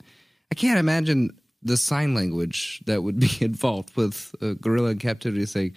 I can't imagine the sign language that would be involved with a gorilla in captivity saying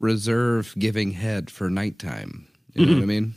reserve giving head for nighttime. You know what I mean?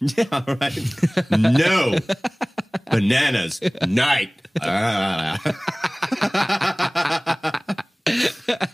yeah, right. no bananas night. Ah.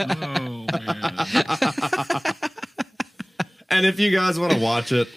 oh man. And if you guys want to watch it,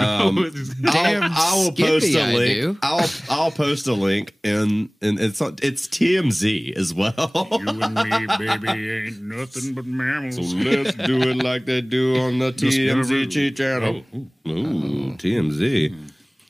um, Damn I'll, I will post a I link. I'll I'll post a link and and it's on- it's TMZ as well. you and me, baby, ain't nothing but mammals. So let's do it like they do on the TMZ channel. Oh, Ooh, TMZ.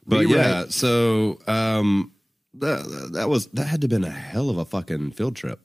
But Rewrite. yeah, so um, that that was that had to have been a hell of a fucking field trip,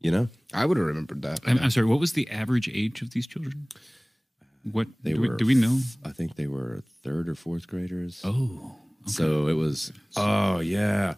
you know? I would have remembered that. I'm, I'm sorry. What was the average age of these children? What They do, were. we, do we know? I think they were third or fourth graders. Oh, So it was. Oh yeah.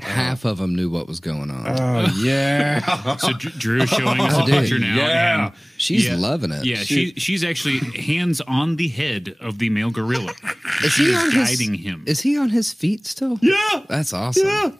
Half of them knew what was going on. Oh yeah. so Dr- Drew's showing us a picture now. yeah. and- She's yeah. loving it. Yeah, she she's actually hands on the head of the male gorilla. Is She he is on his- guiding him. Is he on his feet still? yeah. That's awesome. Yeah.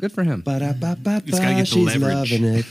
Good for him. Ba-da-ba-ba-ba, the she's leverage. loving it.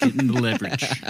Getting the leverage.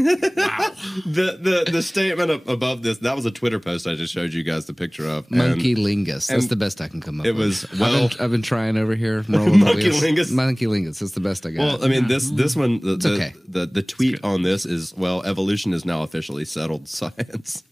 Wow. the the the statement above this that was a Twitter post I just showed you guys the picture of. Monkey lingus. That's the best I can come up it with. was- I've well- been, I've been trying over here. Monkey lingus. Monkey lingus. That's the best I got. Well, I mean this this one the the, okay. the the tweet on this is well evolution is now officially settled science.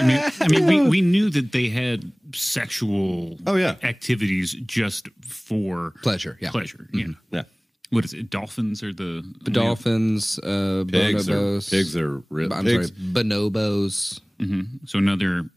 I mean, we, we knew that they had sexual Oh, yeah. activities just for Pleasure, yeah. pleasure. Yeah. Yeah. What is it? Dolphins are the The dolphins, uh, Pigs are, bonobos. pigs are real. I'm pigs, sorry, bonobos. So another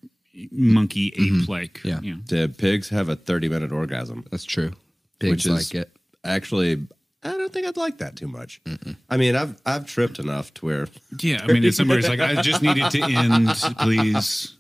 monkey ape like. Mm-hmm. Yeah. the pigs have a 30 minute orgasm. That's true. Pigs Which is- like it. Actually, I don't think I'd like that too much. I mean, I've I've tripped enough to where, Yeah. I mean, if somebody's like, I just need it to end, please.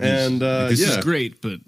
and uh, This yeah. is great, but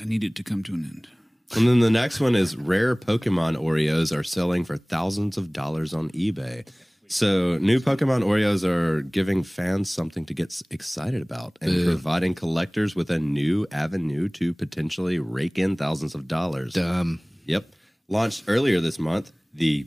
I need it to come to an end. And then the next one is rare Pokemon Oreos are selling for thousands of dollars on eBay. So new Pokemon Oreos are giving fans something to get excited about and providing collectors with a new avenue to potentially rake in thousands of dollars. Dumb. Yep. Launched earlier this month, the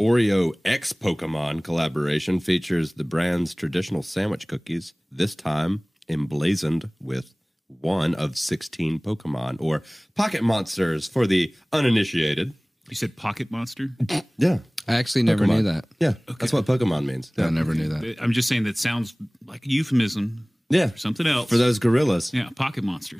Oreo X Pokemon collaboration features the brand's traditional sandwich cookies, this time emblazoned with one of 16 Pokemon or pocket monsters for the uninitiated. You said Pocket Monster? Yeah. I actually never Pokemon. knew that. Yeah. That's what Pokemon means. Yeah. I never knew that. I'm just saying that sounds like a euphemism Yeah. for something else. For those gorillas. yeah, Pocket Monster.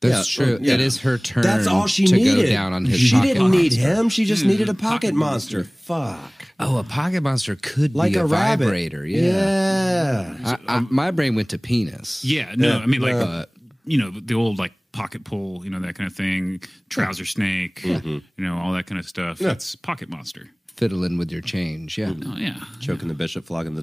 That's Yeah, true. yeah. It is her turn. That's all she to needed. go down on his. she didn't need monster. him. She just Yeah, needed a pocket, pocket monster. monster. Fuck. Oh, a pocket monster could Like be a, a, rabbit. vibrator. Yeah. Yeah. I, I, my brain went to penis. Yeah, no, Yeah, I mean like uh, but- you know the old like pocket pull, you know that kind of thing, trouser snake, mm-hmm. you know all that kind of stuff. That's Pocket Monster. Fiddling with your change. Yeah. Oh yeah, choking the bishop, flogging the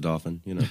dolphin. You know,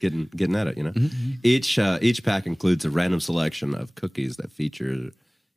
getting getting at it. You know, Mm-hmm. each uh, each pack includes a random selection of cookies that feature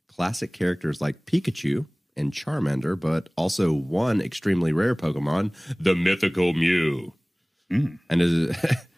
classic characters like Pikachu and Charmander, but also one extremely rare Pokemon, the mythical Mew. Mm. And it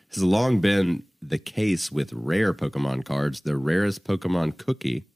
has long been the case with rare Pokemon cards. The rarest Pokemon cookie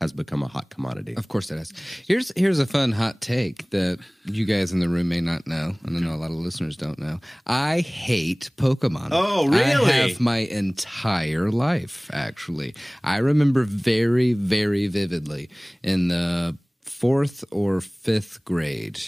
has become a hot commodity. Of course it has. Here's here's a fun hot take that you guys in the room may not know, and I know a lot of listeners don't know. I hate Pokemon. Oh, really? I have my entire life, actually. I remember very, very vividly in the fourth or fifth grade,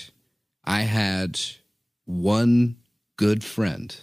I had one good friend.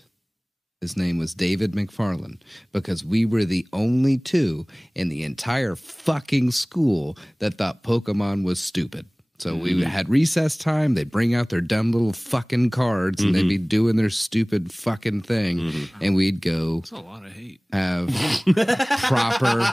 His name was David McFarland because we were the only two in the entire fucking school that thought Pokemon was stupid. So we mm-hmm. had recess time. They'd bring out their dumb little fucking cards and they'd be mm-hmm. doing their stupid fucking thing. Mm-hmm. And we'd go that's a lot of hate. have proper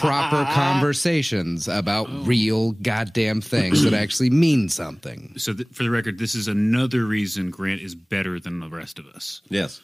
proper conversations about oh. real goddamn things that actually mean something. So th- for the record, this is another reason Grant is better than the rest of us. yes.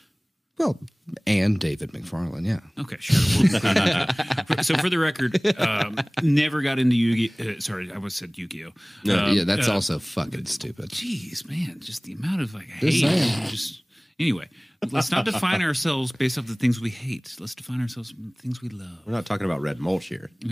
Well, and David McFarland, yeah. Okay, sure. We'll go into it. so for the record, um, never got into Yu-Gi. Uh, sorry, I was said Yu-Gi-Oh. Um, yeah, that's uh, also fucking stupid. Jeez, man, just the amount of like hate. saying. Just anyway, let's not define ourselves based off the things we hate. Let's define ourselves from the things we love. We're not talking about red mulch here. now,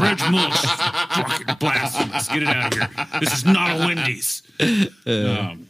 Reg Mulch, fucking blasphemous. Get it out of here. This is not a Wendy's. Um,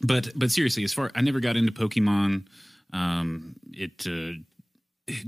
but but seriously, as far I never got into Pokemon. Um, it uh,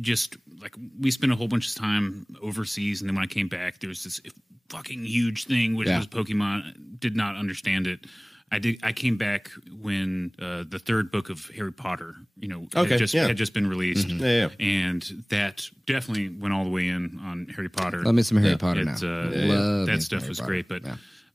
just like we spent a whole bunch of time overseas, and then when I came back, there was this fucking huge thing, which Yeah. was Pokemon. Did not understand it. I did. I came back when uh, the third book of Harry Potter, you know, Okay, had just yeah. had just been released, Yeah, yeah. and that definitely went all the way in on Harry Potter. Love me some Harry Potter now. Uh, that stuff Harry was Potter. great, but.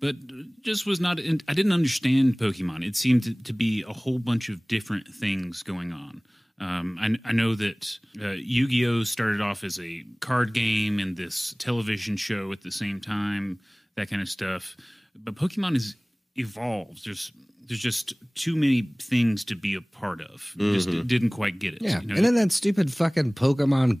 But just was not. In, I didn't understand Pokemon. It seemed to, to be a whole bunch of different things going on. Um, I, I know that uh, Yu-Gi-Oh started off as a card game and this television show at the same time, that kind of stuff. But Pokemon is evolved. There's there's just too many things to be a part of. Just didn't quite get it. Yeah. you know? And then that stupid fucking Pokemon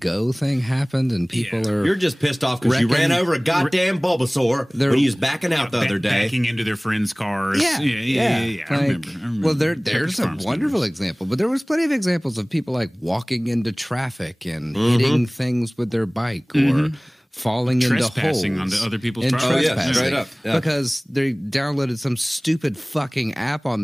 Go thing happened and people Yeah. are You're just pissed off because you ran over a goddamn Bulbasaur when you was backing out the Ba- other day. backing into their friends' cars. Yeah, yeah, yeah, yeah. yeah, I, Like, remember, I remember. Well, there, Pepperidge there's a Farm wonderful Snickers. example, but there was plenty of examples of people like walking into traffic and Mm-hmm. hitting things with their bike or falling into holes Trespassing onto other people's and property. Oh, yeah, trespassing straight up, yeah. because they downloaded some stupid fucking app on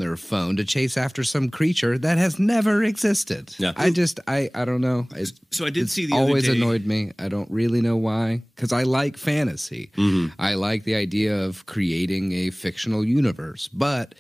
their phone to chase after some creature that has never existed. Yeah. I just, I, I don't know. It, So I did it's see the other always day- annoyed me. I don't really know why. Because I like fantasy. Mm-hmm. I like the idea of creating a fictional universe. But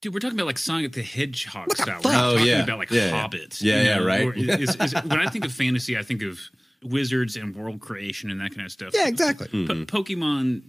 Dude, we're talking about like Sonic the Hedgehog style. fuck? We're not Oh, talking yeah. about like Yeah, yeah. Hobbit. Yeah, you yeah, right. Or is- is- when I think of fantasy, I think of wizards and world creation and that kind of stuff. Yeah, exactly. Po- mm-hmm. Pokemon,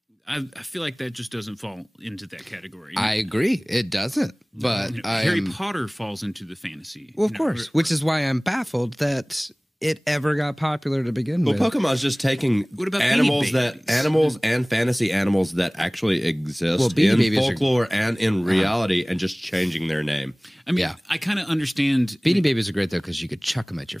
I, I feel like that just doesn't fall into that category. I agree. It doesn't, but You know, Harry am- Potter falls into the fantasy. Well, of you know, course, where- which is why I'm baffled that it ever got popular to begin Well, with. Well, Pokemon's just taking What about animals that animals and fantasy animals that actually exist Well, Beanie in Babies are- folklore and in reality, and just changing their name. I mean, yeah. I kind of understand. Beanie Babies are great though because you could chuck them at your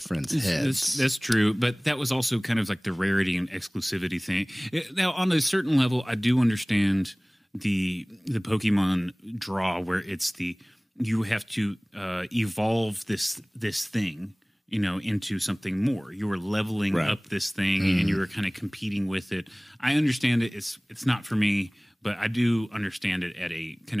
friends' That's, heads. that's true, but that was also kind of like the rarity and exclusivity thing. Now, on a certain level, I do understand the the Pokemon draw where it's the you have to uh, evolve this this thing, you know, into something more. You were leveling Right. up this thing, and you mm. were kind of competing with it. I understand it. It's it's not for me, but I do understand it at a kind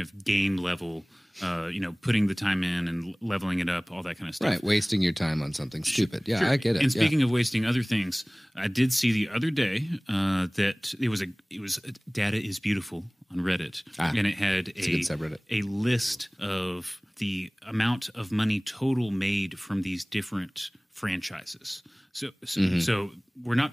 of game level. Uh, you know, putting the time in and leveling it up, all that kind of stuff. right, wasting your time on something stupid. Yeah, Sure. I get it. And yeah. speaking of wasting other things, I did see the other day uh, that it was a it was data is beautiful on Reddit, Ah. and it had a good a list of the amount of money total made from these different franchises. So so, Mm-hmm. so we're not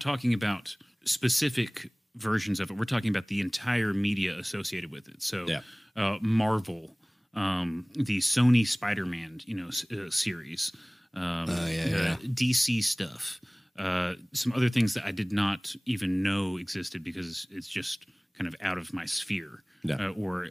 talking about specific versions of it. We're talking about the entire media associated with it. So Yeah. uh, Marvel, um, the Sony Spider-Man, you know, uh, series, um, Oh, yeah, uh, DC stuff, uh, some other things that I did not even know existed because it's just kind of out of my sphere Yeah. uh, or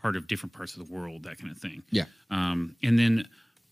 part of different parts of the world, that kind of thing. Yeah. Um, and then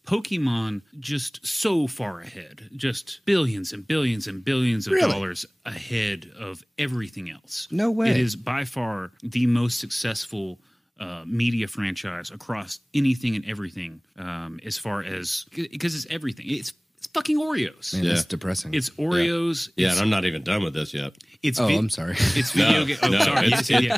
Pokemon just so far ahead, just billions and billions and billions of Really? dollars ahead of everything else. No way. It is by far the most successful uh, media franchise across anything and everything. Um, as far as because it's everything. It's it's fucking Oreos. Man, Yeah. that's depressing. It's Oreos. Yeah, It's, and I'm not even done with this yet. it's oh, vi- I'm sorry. It's video game. Oh, no, sorry. it's- it, yeah,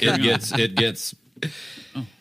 it gets it gets.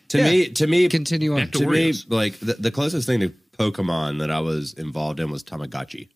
To Yeah. me, to me, Continue on. To to me, like the, the closest thing to Pokemon that I was involved in was Tamagotchi.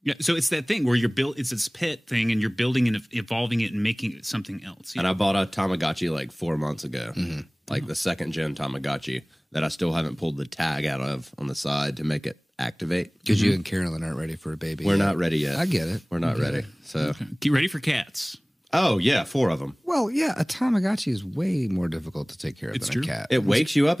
Yeah, so it's that thing where you're built. It's this pet thing, and you're building and evolving it and making it something else. And I bought a Tamagotchi like four months ago, Mm-hmm. Like the second gen Tamagotchi that I still haven't pulled the tag out of on the side to make it activate. Because you and Carolyn aren't ready for a baby. We're yet. not ready yet. I get it. We're not I ready. it. So, Get ready for cats. oh yeah, four of them. Well, yeah, a Tamagotchi is way more difficult to take care of It's than true. a cat. It wakes you up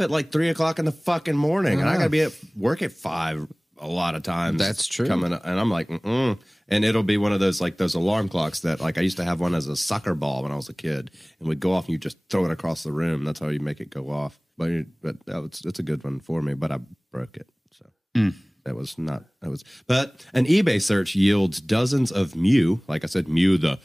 at like three o'clock in the fucking morning, and I Ah. gotta be at work at five a lot of times. That's true. Coming, and I'm like, mm and it'll be one of those like those alarm clocks that like I used to have one as a soccer ball when I was a kid, and would go off and you just throw it across the room. That's how you make it go off. But but that was, it's a good one for me. But I broke it, so hmm. that was not that was. But an eBay search yields dozens of Mew. Like I said, Mew the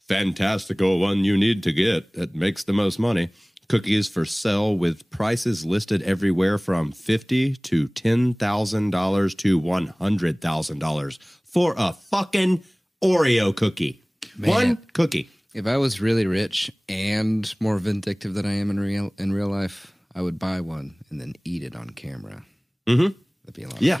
fantastical one you need to get that makes the most money. Cookies for sale with prices listed everywhere from fifty to ten thousand dollars to one hundred thousand dollars for a fucking Oreo cookie. One cookie. If I was really rich and more vindictive than I am in real in real life, I would buy one and then eat it on camera. Mm-hmm. That'd be a lot Yeah. of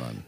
fun.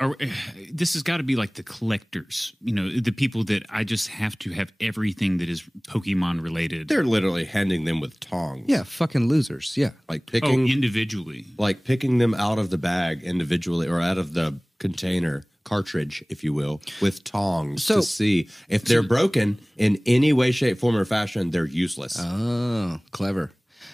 Or, uh, this has got to be like the collectors, you know, the people that I just have to have everything that is Pokemon related. They're literally handing them with tongs. Yeah, fucking losers. Yeah. like oh, picking individually. like picking them out of the bag individually or out of the container cartridge, if you will, with tongs So- to see if they're broken in any way, shape, form, or fashion. They're useless, Oh, clever.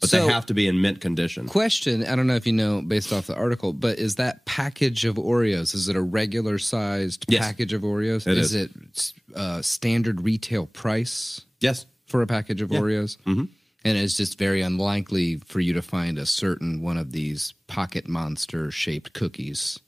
but so- they have to be in mint condition. Question, I don't know if you know based off the article, but is that package of Oreos, is it a regular sized Yes. package of Oreos? It is is. it uh, standard retail price Yes, for a package of Oreos? Mm-hmm. And it's just very unlikely for you to find a certain one of these pocket monster shaped cookies.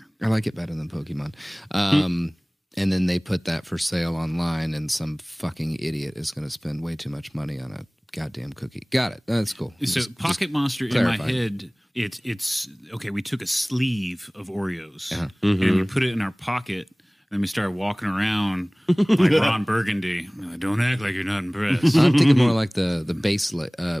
Pocket Monster. I like it better than Pokemon. Um, And then they put that for sale online, and some fucking idiot is going to spend way too much money on a goddamn cookie. Got it. That's cool. So Just- Pocket Monster in my head, it's it's okay. We took a sleeve of Oreos Uh-huh. and Mm-hmm. we put it in our pocket. And then we started walking around like Ron Burgundy. We're like, Don't act like you're not impressed. I'm thinking more like the the bass uh,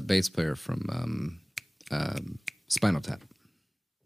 bass player from um, um, Spinal Tap.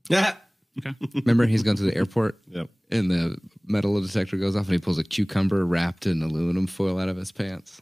yeah, okay. Remember, he's going to the airport, Yep. and the metal detector goes off, and he pulls a cucumber wrapped in aluminum foil out of his pants.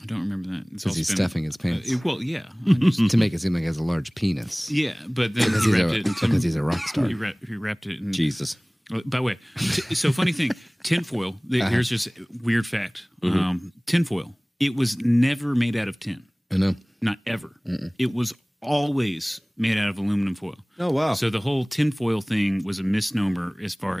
I don't remember that. It's Because he's he's stuffing his pants Uh, well, yeah, I just- to make it seem like he has a large penis. yeah, but then Because he he's, wrapped a, it in because he's a rock star. he, wrapped, he wrapped it in Jesus. Oh, By the way, t- so funny thing, tinfoil. th- Uh-huh. Here's just a weird fact. Mm-hmm. Um, tinfoil. It was never made out of tin. I know. Not ever. It was always made out of aluminum foil. Oh, wow. So the whole tinfoil thing was a misnomer as far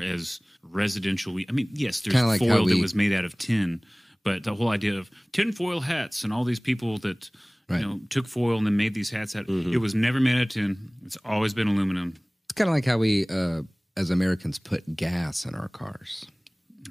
as residential. I mean, yes, there's like how foil that was made out of tin, but the whole idea of tinfoil hats and all these people that Right. you know took foil and then made these hats out, it was never made out of tin. It's always been aluminum. It's kind of like how we, uh, as Americans, put gas in our cars.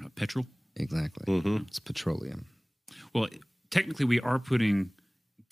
Uh, petrol. Exactly. It's petroleum. Well, technically, we are putting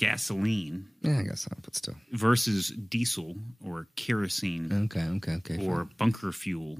gasoline Yeah, I guess so, but still. versus diesel or kerosene Okay, okay, okay. or fine. bunker fuel,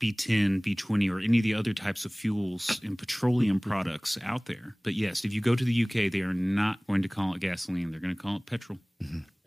B10, B20, or any of the other types of fuels and petroleum products out there. But yes, if you go to the UK, they are not going to call it gasoline. They're going to call it petrol.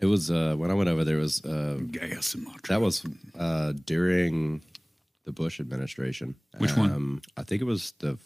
It was uh, when I went over there was uh, Gas and that was uh, during the Bush administration. Which one? Um, I think it was the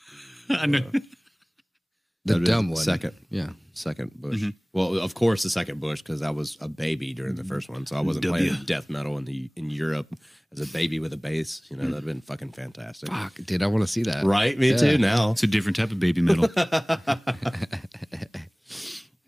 I know. the no, dumb one. second. Yeah. Second Bush. Mm-hmm. Well, of course, the second Bush because I was a baby during the mm-hmm. first one, so I wasn't W. playing death metal in the in Europe as a baby with a bass. You know, mm. that'd been fucking fantastic. Fuck, dude, I want to see that. Right, me Yeah. too. Now, It's a different type of baby metal.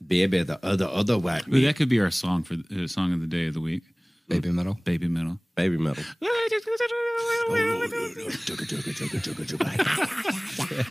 baby, the other other whack But that could be our song for the uh, song of the day of the week. Baby metal. Baby metal. baby metal.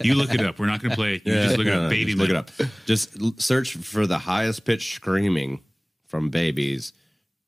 You look it up. We're not going to play it. You just look it no, up. Baby just look it up. Just l- search for the highest pitch screaming from babies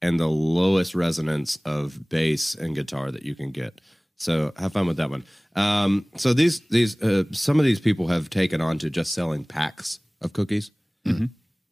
and the lowest resonance of bass and guitar that you can get. So have fun with that one. Um, so these these uh, some of these people have taken on to just selling packs of cookies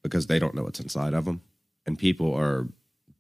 because they don't know what's inside of them, and people are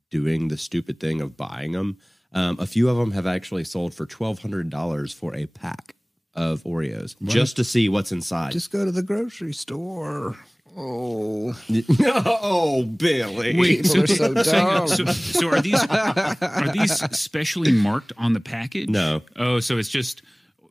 doing the stupid thing of buying them. Um, a few of them have actually sold for twelve hundred dollars for a pack of Oreos just to see what's inside. Just go to the grocery store. Oh. oh, Billy. Wait, People so, are so dumb. so, so are these are these specially marked on the package? No. Oh, so it's just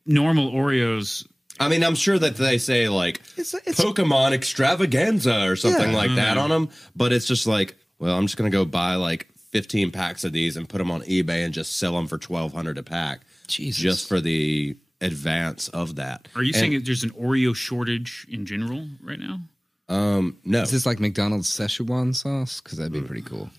normal Oreos. I mean, I'm sure that they say like It's- it's- Pokemon extravaganza or something Yeah. like that on them, but it's just like, well, I'm just gonna go buy like 15 packs of these and put them on eBay and just sell them for 1,200 a pack, Jesus. just for the advance of that. Are you And- saying that there's an Oreo shortage in general right now? Um, no. Is this like McDonald's Szechuan sauce? Because that'd be pretty cool.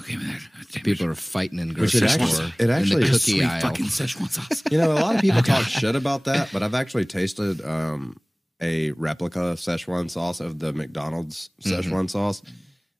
Okay, man. People are fighting in Which grocery it actually- store. it actually in the is cookie Sweet aisle. fucking Szechuan sauce. You know, a lot of people talk shit about that, but I've actually tasted um, a replica Szechuan sauce of the McDonald's Mm-hmm. Szechuan sauce,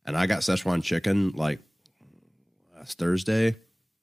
and I got Szechuan chicken like last Thursday.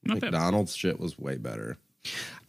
Not bad. McDonald's shit was way better.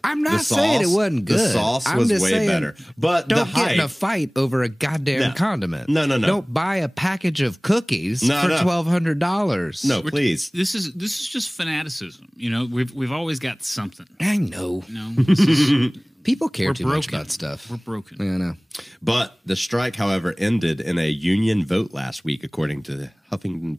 I'm The not saying it wasn't good. The sauce I'm was way saying, better, but Don't the get in a fight over a goddamn No. condiment. No, no, no. Don't buy a package of cookies No, for twelve hundred dollars. No, please. This is this is just fanaticism. You know, we've we've always got something. I know. You know, is- People care We're too much about stuff. we're broken. Yeah, I know. But the strike, however, ended in a union vote last week, according to the Huffington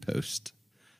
Post.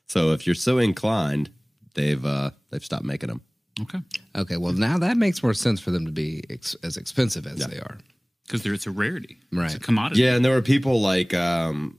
So if you're so inclined, they've uh, they've stopped making them. Okay, Okay, well now that makes more sense for them to be ex- as expensive as they are. because it's a rarity. It's a Right. commodity. Yeah, and there were people like um,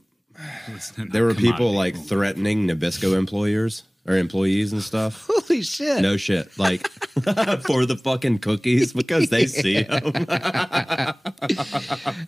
It's there were people like threatening Nabisco employers or employees and stuff. Holy shit! No shit, like for the fucking cookies because they see them.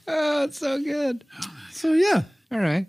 Oh, it's so good. So yeah, All right.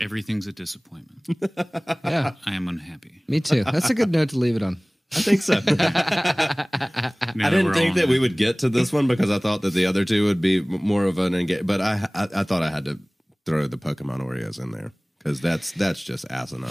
Everything's a disappointment. Yeah, I am unhappy. me too. That's a good note to leave it on. I think so. I didn't think that we would get to this one because I thought that the other two would be more of an engage. But I, I I thought I had to throw the Pokemon Oreos in there because that's that's just asinine.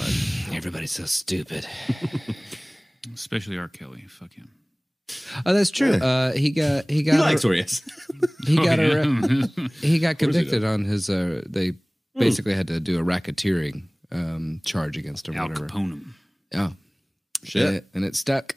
Everybody's so stupid. especially R. Kelly. Fuck him. Oh, that's true. Uh, he got he got He likes Oreos. he got Oh, yeah. arre- he got course he convicted on his. Uh, they basically had to do a racketeering um, charge against him. or Al whatever. Capone. Yeah, Shit, And, it, and it stuck.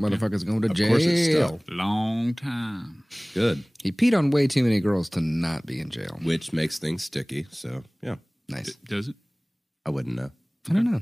Motherfucker's going to Of jail. course it stuck. Long time. good. He peed on way too many girls to not be in jail. Which makes things sticky. So yeah, Nice. Does it? I wouldn't know. I don't know.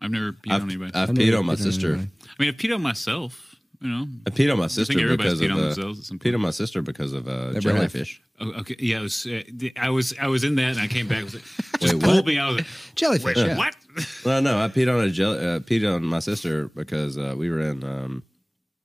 I've never peed I've, on anybody. I've I've peed on my peed on sister. anybody. I mean, I've peed on myself. You know, I peed on my sister think everybody's because of peed on uh, themselves at some peed on my sister because of uh, jellyfish. Oh, okay, yeah, it was, uh, I was I was in that, and I came back. It was like, just Wait, pulled what? me out. of it. Jellyfish. Wait, yeah. what? No, no, I peed on a jelly, uh, peed on my sister because uh, we were in um,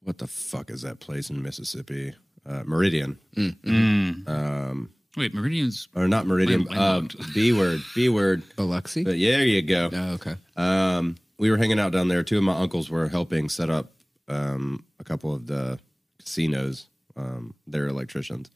what the fuck is that place in Mississippi? Uh, Meridian, Wait, Meridian's. or not Meridian? Land- Um, landlocked. B word, B word. Biloxi? But yeah, there you go. Oh, okay. Um, we were hanging out down there. Two of my uncles were helping set up um, a couple of the casinos. Um, they're electricians,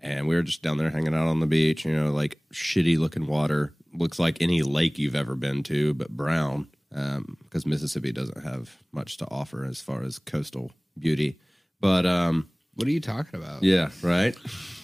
and we were just down there hanging out on the beach. You know, like shitty looking water, looks like any lake you've ever been to, but brown. Because Mississippi doesn't have much to offer as far as coastal beauty. But um, What are you talking about? yeah, right.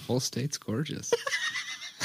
Whole state's gorgeous.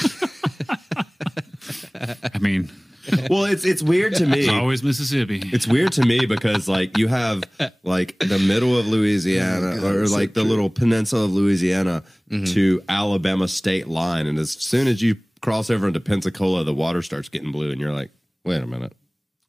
I mean, well, it's it's weird to me. it's always Mississippi. It's weird to me because like you have like the middle of Louisiana or like the little peninsula of Louisiana to Alabama state line, and as soon as you cross over into Pensacola, the water starts getting blue, and you're like, wait a minute.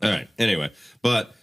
All right. Anyway, but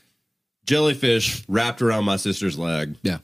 jellyfish wrapped around my sister's leg. Yeah.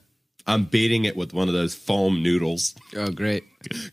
I'm beating it with one of those foam noodles. Oh, great.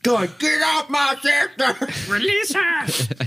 Going, get off my sister! Release her.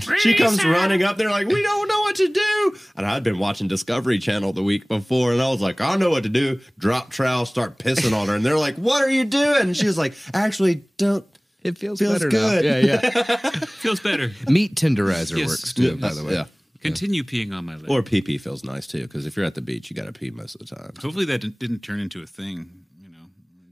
Release She comes running up there like, we don't know what to do. And I'd been watching Discovery Channel the week before, and I was like, I know what to do. Drop trowel, start pissing on her. And they're like, what are you doing? And she was like, actually, don't. It feels, Feels better good. now. Yeah, yeah. Feels better. Meat tenderizer Yes. works too, by the way. Yeah. Continue peeing on my leg. Or pee pee feels nice too, because if you're at the beach, you got to pee most of the time. Hopefully that didn't- didn't turn into a thing.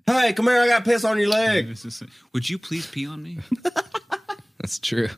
You know, Hey, come here. I got piss on your leg. It's just- would you please pee on me? That's true.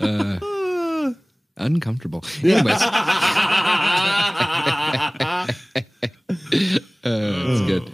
Uh, uncomfortable. Anyways. Uh, that's good.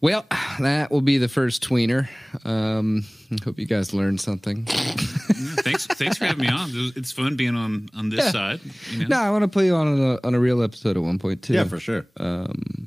Well, that will be the first tweener. Um, hope you guys learned something. Yeah, thanks, thanks for having me on. It's fun being on on this Yeah. side. You know? No, I want to put you on a, on a real episode at one point too. Yeah, for sure. Um,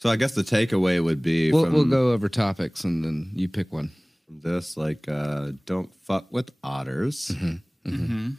so I guess the takeaway would be We'll, from, we'll go over topics and then you pick one. from this like, uh, don't fuck with otters. Mm-hmm, mm-hmm. Mm-hmm.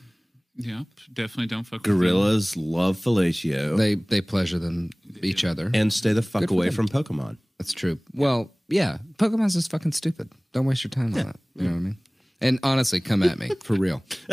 Yep, definitely don't fuck with. Gorillas love fellatio. They they pleasure them each other. and stay the fuck Good away from Pokemon. That's true. Well, yeah, Pokemon's just fucking stupid. Don't waste your time on that. You know what I mean? And honestly, come at me for real.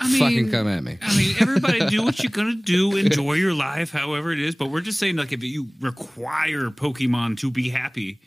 I mean, fucking come at me. I mean, everybody do what you're gonna do. Enjoy your life, however it is. But we're just saying, like, if you require Pokemon to be happy,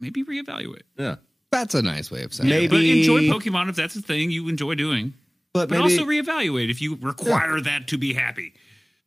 maybe reevaluate. Yeah. That's a nice way of saying Maybe- it. But enjoy Pokemon if that's a thing you enjoy doing. But, But maybe also reevaluate if you require that to be happy.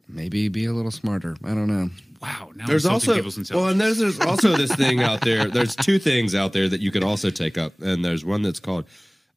Maybe be a little smarter. I don't know. Wow. Now there's insulting also people's themselves. well, and there's, there's also this thing out there. There's two things out there that you could also take up, and there's one that's called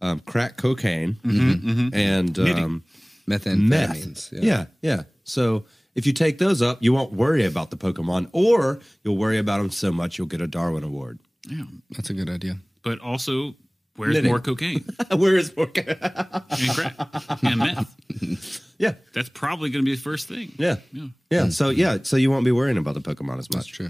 um, crack cocaine and um, meth. Methamphetamines. Yeah. yeah, So if you take those up, you won't worry about the Pokemon, or you'll worry about them so much you'll get a Darwin Award. yeah. That's a good idea. But also, where's Knitting. more cocaine Where is more? and crack and meth? yeah, That's probably going to be the first thing. yeah, Yeah. yeah. So yeah, so you won't be worrying about the Pokemon as much. That's much. true.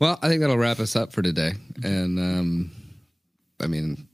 Well, I think that'll wrap us up for today. And um, I mean,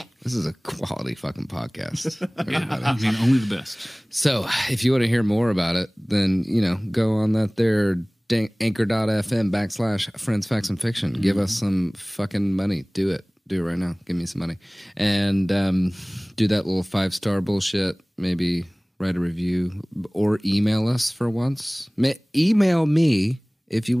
this is a quality fucking podcast. Yeah. I mean, only the best. So, if you want to hear more about it, then you know, go on that there anchor.fm backslash friends facts and fiction. Give us some fucking money. Do it. Do it right now. Give me some money. And um, do that little five star bullshit. Maybe write a review or email us for once. Ma- email me if you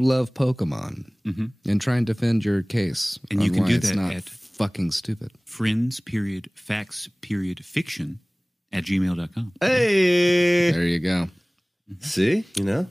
love Pokemon and try and defend your case. Mm-hmm. And you can do that at- fucking stupid. Friends period facts period fiction at gmail.com. Hey, There you go. see, you know,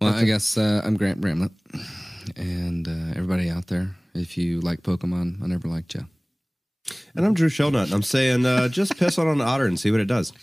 Well, I guess uh, I'm Grant Bramlett, and uh, everybody out there, if you like Pokemon, I never liked you. and I'm Drew Shelnut. I'm saying uh, just piss on an otter and see what it does.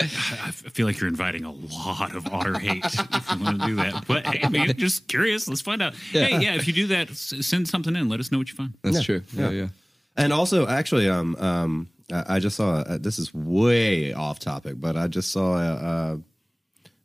I I feel like you're inviting a lot of otter hate if you want to do that. But hey, I mean, just curious. Let's find out. Hey, yeah, if you do that, send something in. Let us know what you find. That's Yeah, true. Yeah, yeah. And also, actually, um, um, I I just saw uh, this is way off topic, but I just saw a, a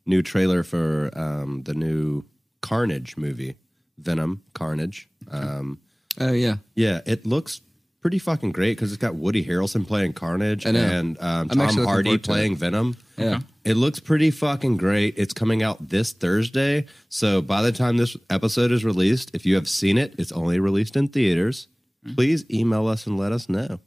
new trailer for um, the new Carnage movie, Venom Carnage. Um, Oh, yeah. yeah, it looks pretty fucking great because it's got Woody Harrelson playing Carnage and um, Tom Hardy playing Venom. Yeah. It looks pretty fucking great. It's coming out this Thursday. So by the time this episode is released, if you have seen it, it's only released in theaters. Hmm. Please email us and let us know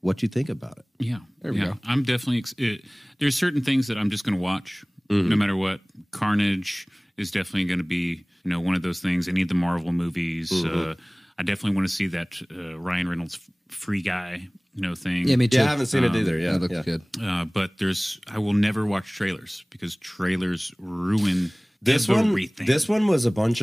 what you think about it. Yeah, There we yeah. go. I'm definitely. Ex- it, there's certain things that I'm just going to watch, Mm-hmm. no matter what. Carnage is definitely going to be, you know, one of those things. I need the Marvel movies. Mm-hmm. Uh, I definitely want to see that uh, Ryan Reynolds f- free guy, you know, thing. Yeah, me too. Yeah, I haven't seen it either. Yeah, that looks yeah. good. Uh, but there's, I will never watch trailers because trailers ruin This one, this one was a bunch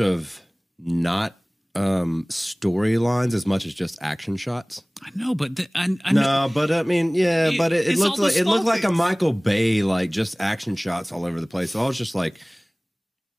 of not um storylines as much as just action shots. I know, but the, I, I know, No, but I mean, yeah, It- but it, it looked like it looked small like a. Michael Bay, like just action shots all over the place. So I was just like,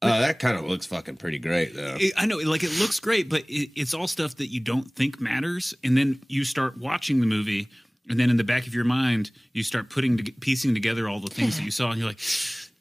uh, that kind of looks fucking pretty great, though. It- I know, like it looks great, but it, it's all stuff that you don't think matters, and then you start watching the movie, and then in the back of your mind, you start putting to, piecing together all the things that you saw, and you're like,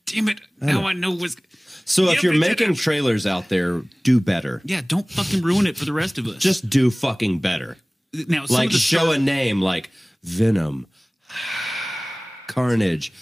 "Damn it! Now I know what's." so Yep, if you're making trailers out there, do better. Yeah, don't fucking ruin it for the rest of us. Just do fucking better. now, Like show stuff- a name like Venom, Carnage,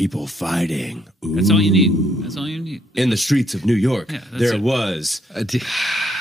people fighting. Ooh. That's all you need. That's all you need. In the streets of New York, Yeah, there it. was. I, do-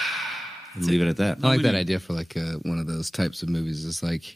Leave it at that. I like that idea for like uh, one of those types of movies. It's like,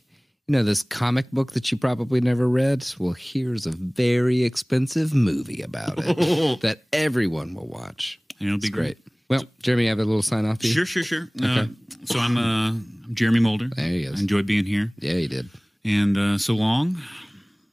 you know, this comic book that you probably never read. Well, here's a very expensive movie about it that everyone will watch. And it'll be It's great. Well, Jeremy, I have a little sign off. Sure, sure, sure. Uh, so I'm uh, I'm Jeremy Moulder. There he is. I enjoyed being here, Yeah, you did. and uh, so long,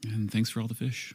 and thanks for all the fish.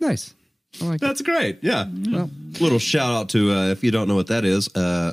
Nice. I like That's great. Yeah. Well, Little shout out to uh, if you don't know what that is. Uh,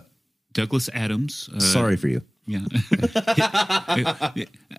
Douglas Adams. Uh, sorry for you. Yeah.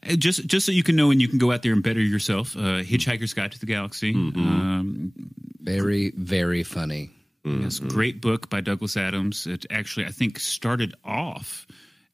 just just so you can know and you can go out there and better yourself. Uh, Hitchhiker's Guide to the Galaxy. Um, very, very funny. yes, great book by Douglas Adams. It actually, I think, started off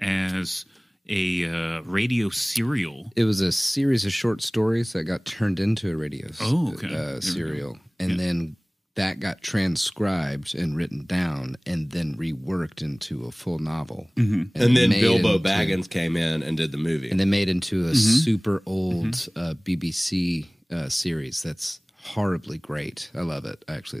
as a uh, radio serial. It was a series of short stories that got turned into a radio Oh, okay. Uh, serial. And then that got transcribed and written down and then reworked into a full novel. Mm-hmm. And then Bilbo into- Baggins came in and did the movie. And they made into a Mm-hmm. super old uh, BBC uh, series that's horribly great. I love it. Actually,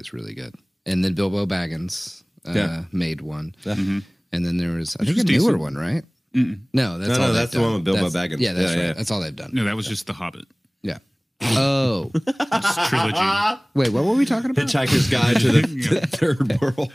it's really good. And then Bilbo Baggins uh, Yeah. made one. Mm-hmm. And then there was, I think, was a newer decent. one, right? No, that's No, all no, they've that's the done. one with Bilbo That's- Baggins. Yeah, that's Yeah, right. yeah. That's all they've done. No, that was just The Hobbit Yeah. Oh, It's trilogy. wait, what were we talking about? Hitchhiker's Guide to the th- Third World.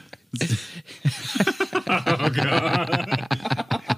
Oh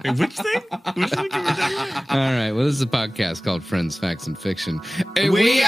Wait, which thing? Which thing you were talking about? All right. Well, this is a podcast called Friends, Facts, and Fiction. And We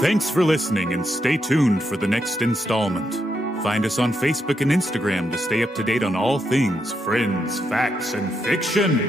Thanks for listening and stay tuned for the next installment. Find us on Facebook and Instagram to stay up to date on all things friends, facts, and fiction.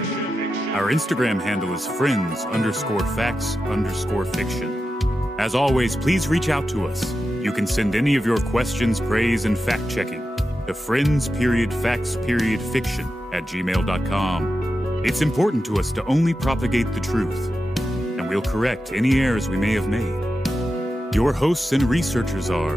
Our Instagram handle is friends underscore facts underscore fiction. As always, please reach out to us. You can send any of your questions, praise, and fact checking to friends period facts period fiction at gmail.com. It's important to us to only propagate the truth, and we'll correct any errors we may have made. Your hosts and researchers are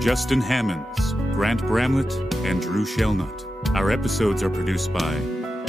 Justin Hammonds, Grant Bramlett, and Drew Shelnut. Our episodes are produced by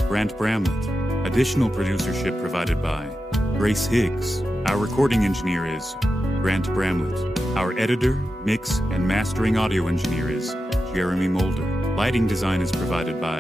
Grant Bramlett. Additional producership provided by Grace Higgs. Our recording engineer is Grant Bramlett. Our editor, mix, and mastering audio engineer is Jeremy Moulder. Lighting design is provided by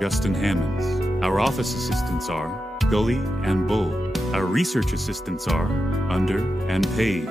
Justin Hammonds. Our office assistants are Gully and Bull. Our research assistants are Under and Paid.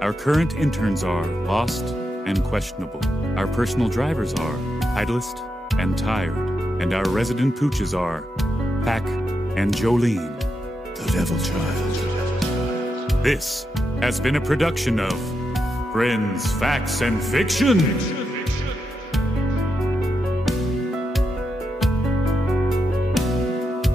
Our current interns are Lost and Questionable. Our personal drivers are Titleist and Tired. And our resident pooches are Pack and Jolene, the Devil Child. This has been a production of Friends, Facts, and Fiction.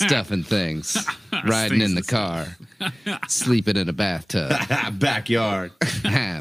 You know, stuff and things. riding in the car, sleeping in a bathtub, Backyard.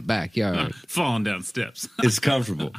backyard. falling down steps. It's comfortable.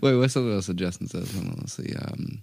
Wait, what's something else that Justin says? Hold on, let's see. Um,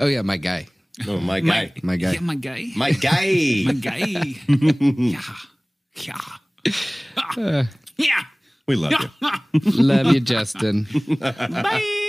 oh yeah, my guy, Oh, my guy. my guy. Yeah, my guy. My guy. My guy. yeah. Yeah. yeah. We love you. Love you, Justin. Bye.